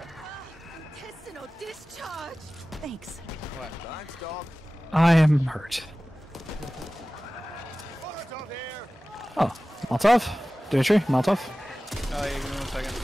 Molotov? Demitri, Molotov? Oh, yeah, give me one second.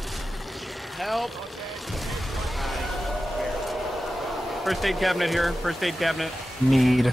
Help! First aid cabinet here. First aid cabinet. Need.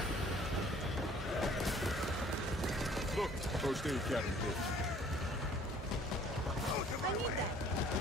Look, first aid cabinet here.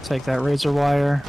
Take that razor wire.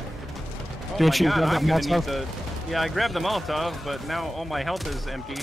Oh Did my you god, grab I'm that gonna Molotov? the... Yeah, I grabbed the Molotov, but now all my health is empty.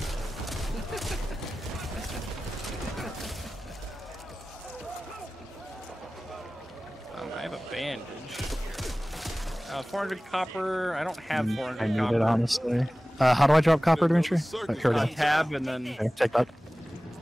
um, I have a bandage. Uh, 400 copper. I don't have 400 Mm, I need copper. it, honestly. Uh, how do I drop copper, Demitri? Oh, here we Uh, go. tab and then... Okay, take that.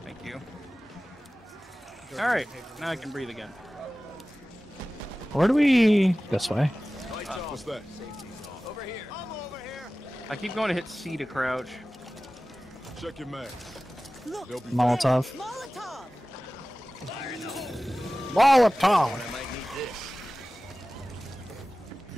Thank you. Alright, now I can breathe again. Where do we... This way. What's that? Over here. I'm over here. I keep going to hit C to crouch. Check your mag. Look, Molotov. Molotov! Molotov!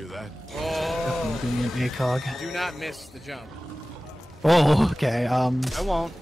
Hear that? Oh, Give me an ACOG. do not miss the jump. Oh, okay. Um, I won't.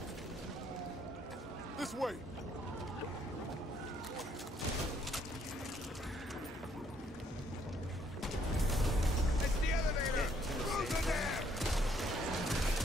This way.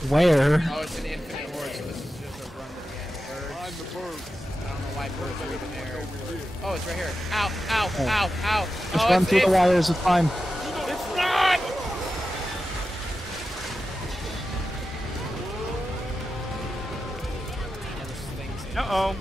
where? Oh, it's an infinite horde, so this is just a run to the end. Find Birds. the bird. I don't know why birds are even there. Oh, it's right here. Ow, ow, ow, ow. Just oh, run it's, through the wires, it's fine. Uh-oh.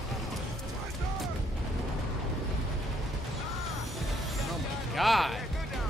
Oh my god.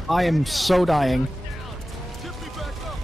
I am so dying. Tip me back up.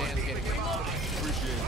Dan's getting me. Appreciate it.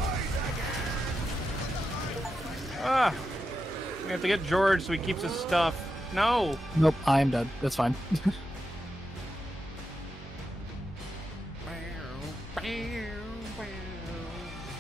Ah! We have to get George so he keeps his stuff. No! Nope, I am dead. That's fine.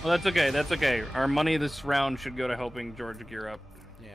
Well, that's okay. That's okay. Our money this round should go to helping George gear up. Yeah.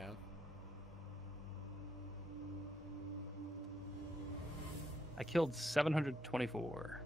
I killed 724.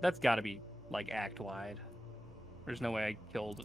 That's got to be like act wide. There's no way I killed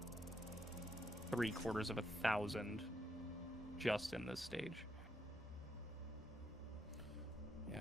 three quarters of a thousand just in this stage. Yeah.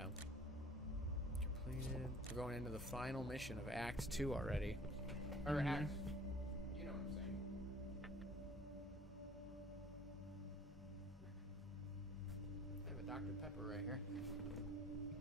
Completed. We're going into the final mission of Act 2 already. Or Mhm. Act. Dr. Pepper right here.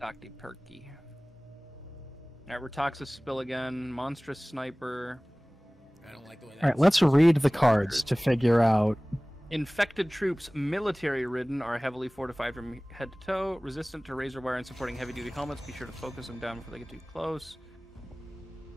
Dr. Perky. Alright, we're Toxis Spill again. Monstrous Sniper. I don't like the way that All right, let's read the cards to figure out. Infected troops, military ridden, are heavily fortified from head to toe, resistant to razor wire and supporting heavy duty helmets. Be sure to focus them down before they get too close.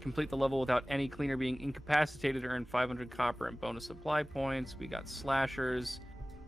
Complete the level without any cleaner being incapacitated to earn 500 copper and bonus supply points. We got slashers,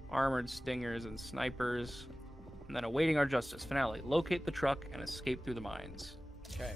armored stingers, and snipers. And then awaiting our justice. Finale. Locate the truck and escape through the mines. Okay.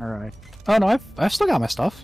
All right. Oh no, I've I've still got my stuff.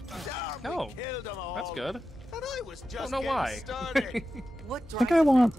No, Killed them all. that's good. I was just Don't know why. What I think I want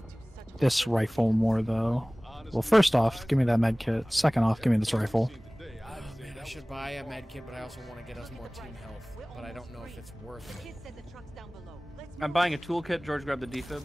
this rifle more though. Well, first off, give me that med kit. Second off, give me this rifle. Oh, man, I should buy a med kit, but I also want to get us more team health. But I don't know if it's worth it. Kid said the truck's down below. Let's I'm buying a toolkit. George grabbed the defib.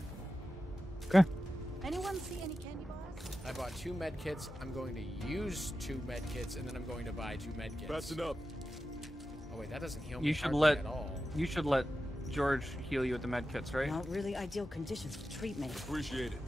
Okay. Anyone see any candy bars? I bought two med kits. I'm going to use two med kits, and then I'm going to buy two med kits. Fasten up. Oh wait, that doesn't heal me You should let at all. you should let George heal you with the med kits, right? Not really ideal conditions for treatment. Appreciate it.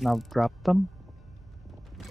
Now drop them. Uh,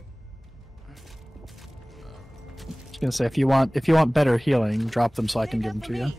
Just gonna say if you want if you want better healing, drop them so I can give them to you.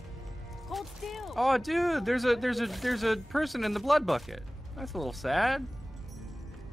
Hold still. Oh, dude, there's a there's a there's a person in the blood bucket. That's a little sad.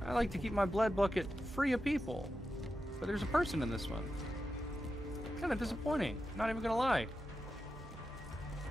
I like to keep my blood bucket free of people, but there's a person in this one. kind of disappointing. Not even gonna lie.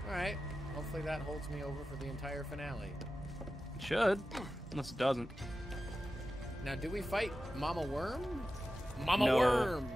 All right. Hopefully that holds me over for the entire finale. It should, unless it doesn't. Now, do we fight Mama Worm? Mama No. Worm.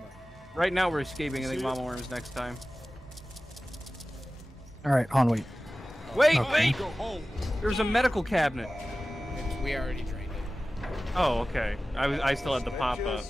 Right now we're escaping. I think Mama Worm's next time. All right, on wait. Wait, Okay. wait! There's a medical cabinet. It's- We already drained it. Oh, okay. I was, I still had the pop up.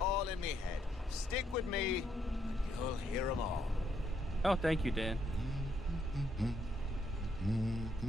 All in me head. Stick with me. You'll hear 'em all. Oh, thank you, Dan.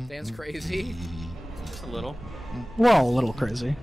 Dan's crazy. Just a little. Well, a little crazy.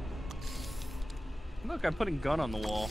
Look, I'm putting gun on the wall.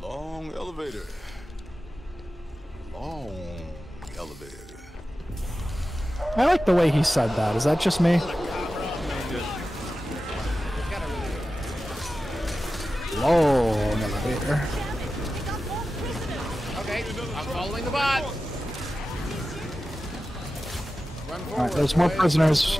Long elevator. Long elevator. I like the way he said that. Is that just me? It's got a really good Long elevator. Okay, I'm following the bot. Run forward. right, there's more prisoners.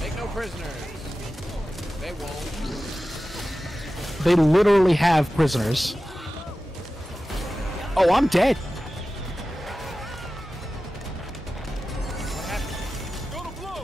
Take no prisoners. They won't. They literally have prisoners. Oh, I'm dead.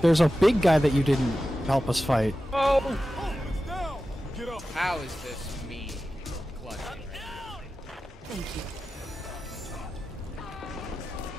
There's a big guy that you didn't help us fight. Oh! How is this me clutching right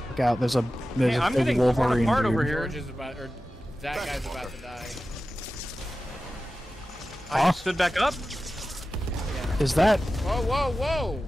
Look out, there's a there's Hey, a I'm big getting torn Wolverine apart dude. over now? here. George is about, or that guy's about to die. I just stood back up. Is that Whoa, whoa, whoa!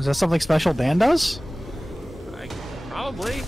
is that something special Dan does? I, probably.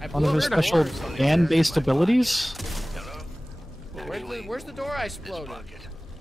I One of his special door, so- Dan-based abilities? Where's the, where's the door I exploded?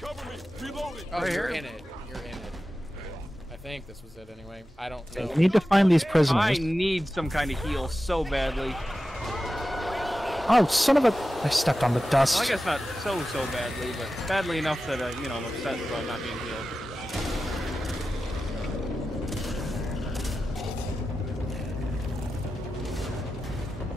Cover me. Reloading. Oh, you're in it. You're in it. I think this was it anyway. I don't know. We need to find these prisoners. I need some kind of heal so badly. Oh, son of a! I stepped on the Well, I guess not so so badly, but badly enough that I, you know, I'm upset about not being healed.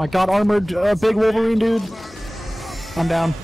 My God, armored uh, big Wolverine dude. I'm down.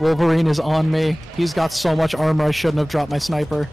Wolverine is on me. He's got so much armor. I shouldn't have dropped my sniper.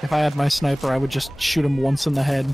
If I had my sniper, I would just shoot him once in the head.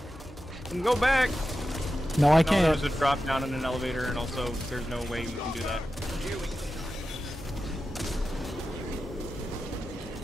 And go back. No, I No, can't. there's a drop down in an elevator, and also there's no way we can do that.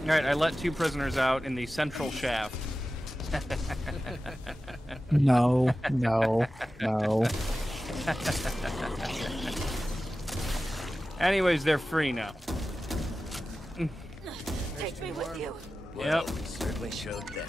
All right, I let two prisoners out in the central shaft. No, no, no. Anyways, they're free now. Take me with you. Yep. We certainly showed them.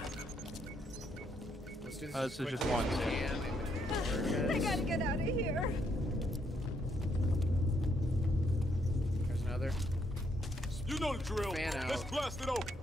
Let's do this Uh, this is just one. we. I gotta get out of here. There's another. You know the drill. Fan out. Let's blast it open.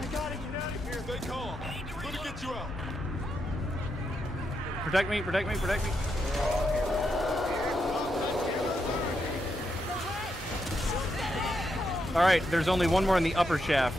We gotta get out of here. Stay calm. Gonna get you out. Protect me, protect me, protect me. All right, there's only one more in the upper shaft.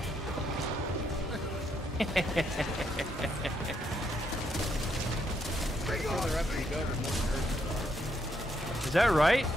Further up you go, the more it hurts. Is that right?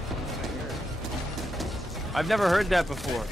I've never heard that before.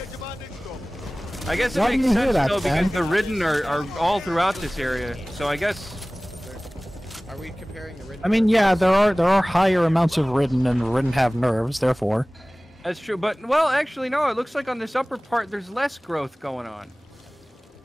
I guess it Why makes didn't you hear sense that, though Ben? because the ridden are, are all throughout this area. So I guess Are we comparing the ridden? I mean, yeah, there are there are higher amounts of ridden, and ridden have nerves. Therefore, that's true. But well, actually no. It looks like on this upper part there's less growth going on.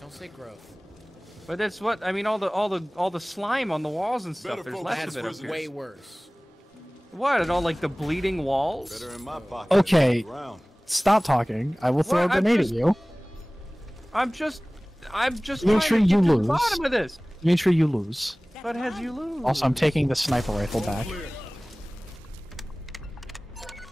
Don't say growth. But that's what I mean. All the all the all the slime on the walls and stuff. Better There's focus less on of it up here. Way worse. What? At all like the bleeding walls? Better in my pocket. Okay. Round. stop talking. I will throw Well, a I'm grenade just- at you. I'm just, I'm just Make sure to you get to the lose. bottom of this. Make sure you lose. But has you lose? Also, I'm taking the sniper rifle back.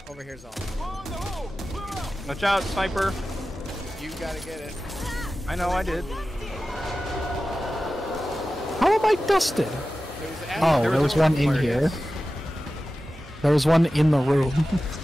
Over here's all. Find the hole. Clear out. Watch out, sniper. You gotta get it. I know I did. How am I dusted? There was Oh, there was was one in here. it There was one in the room.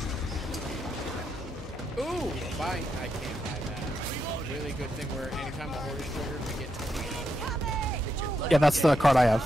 yeah, that's the card I have.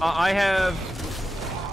Uh, I have.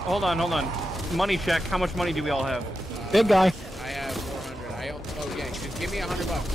Hold on, hold on. money check. How much money do we all have? Big guy. I have 400. I don't, oh yeah, just give me hundred bucks.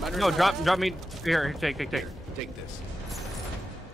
100 No, drop, drop me. Here, take, take, take. Take this.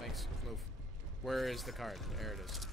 Thanks. Move. Where is the card? There it is.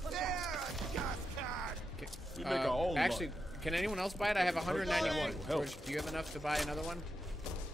Okay, We make uh, our own actually, luck. can anyone else buy it? I have 191. George, do you have enough to buy another one?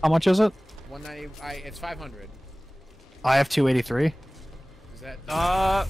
How much is it? 190. I. It's 500. I have 283. Is that? Uh,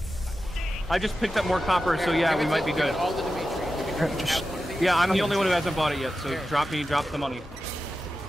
I just picked up more copper, so yeah, we might be good. all to Demitri. Demitri, just- have one of these? Yeah, I'm the only one who hasn't bought it yet, so Here. drop me, drop the money.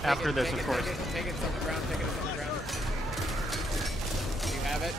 Take After it, this, of it, course. Take it, take it from the ground. Take it from the ground. Do you have it?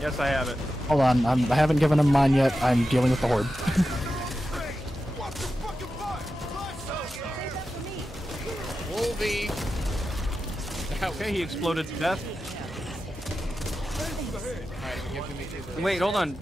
Yes, I have it. Hold on, I'm, I haven't given him mine yet. I'm dealing with the horde. Wolvie. Okay, he exploded to death. Alright, give Demitri the. Wait, hold on.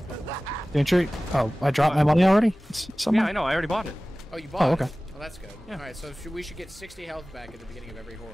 Demitri? Oh, I dropped my money already? It's Yeah. I know. I already bought it. Oh, you oh, bought Oh, it? okay. Oh, that's good. Yeah. Alright, so should, we should get 60 health back at the beginning of every horde.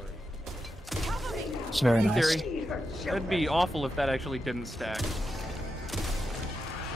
It's very In nice. theory, that'd be awful if that actually didn't stack.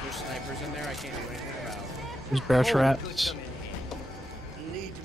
There's snipers in there I can't do anything about. There's bear traps.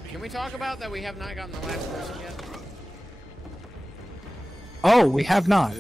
Can we talk about that we have not gotten the last person yet? Oh, we have not.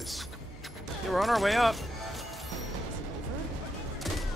Yeah, we're on our way up.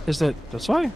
Is it this way?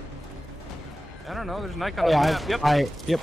I don't know. There's an icon Oh, on yeah, the map. I, Yep. I, yep.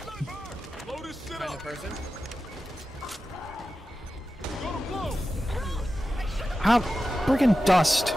Blow this Find the up. person? Gonna blow. How friggin' dust.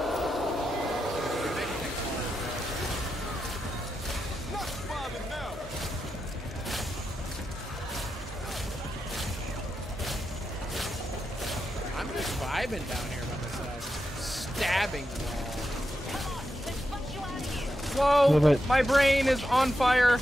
Not bothering now. I'm just vibing down here by myself. Stabbing them all. Move Whoa! it. My brain is on fire.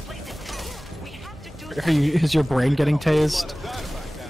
Are you, is your brain getting tased? Dynamite down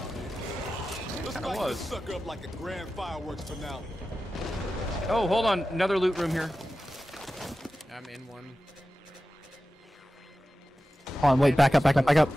here. Looks Kinda was. this sucker up like a grand fireworks finale. Oh, hold on. Another loot room here. I'm in one. Hold on, wait, back up, back up, back up.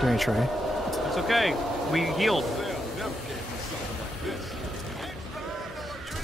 Demitri. It's okay. We healed. They'll never gave me something like this.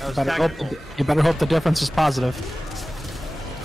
That was Better hope, you better hope the difference is positive.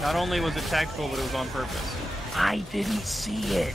Not only was it tactical, but it was on purpose. I didn't see it.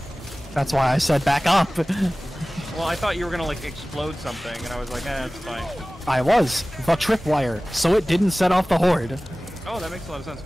That's why I said back up. Well, I thought you were gonna like explode something, and I was like, eh, it's fine. I was. The tripwire, so it didn't set off the horde. Oh, that makes a lot of sense.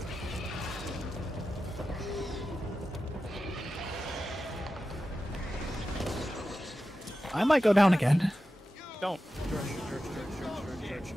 I might go down again. Don't. George, George, George, George, George, George.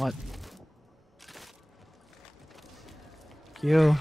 What? You.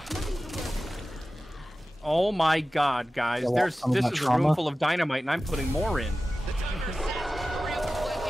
Oh my god, guys. Yeah, There's some of this that is a room full of dynamite, and I'm putting more in.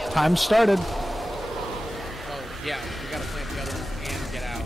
Time started. Oh, yeah, we gotta plant the other one and get out.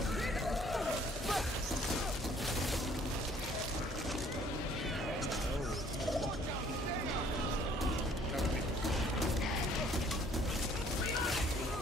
Cover me.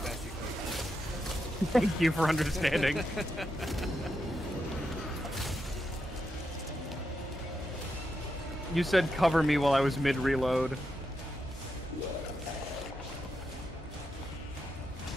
Best you could. Thank you for understanding. you said cover me while I was mid reload.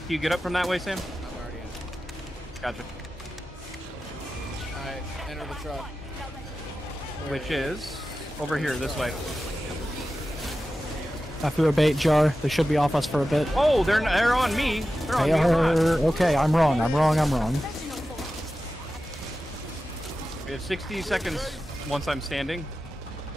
Can you get up from that way, Sam? I'm already in. Gotcha. Alright, enter the truck. Which is over here, this way. I threw a bait jar. They should be off us for a bit. Oh, they're they're on me. They're on They me. are. Okay, I'm wrong. I'm wrong. I'm wrong. We have 60 seconds once I'm standing.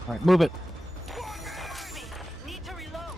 All right, move it. Need to reload.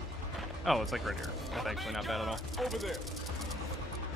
Oh, it's like right here. That's actually not bad at all. Over there.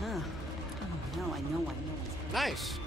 Huh. Oh, no, I know, I know. Nice.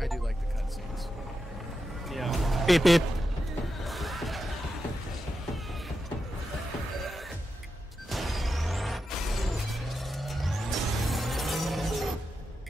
I do like the cutscenes. Yeah. Beep beep.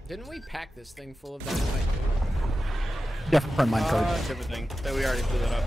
Didn't we pack this thing full of dynamite? too? Different minecart. Uh, different thing. That we already blew that up.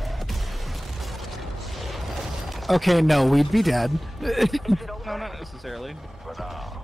Okay, no, we'd be dead. No, not necessarily. For now.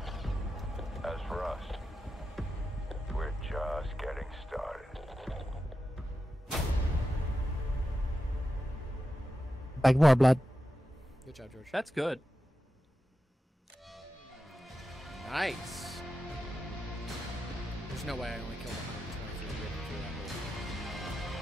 Beg more blood. Good job, George. That's good. Nice. There's no way I only killed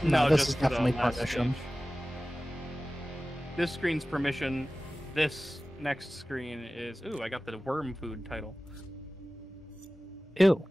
123 No, No, this just is definitely permission. stage. This screen's permission. This next screen is. Ooh, I got the worm food title. Ew.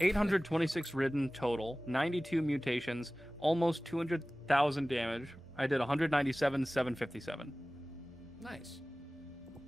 826 ridden total, 92 mutations, almost 200,000 damage. I did 197, 757. Nice.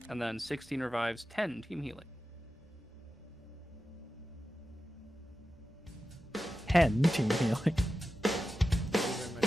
And then 16 revives, 10 team healing. 10 team healing. Thank you very much,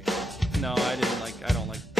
everybody. No, I didn't like. I don't like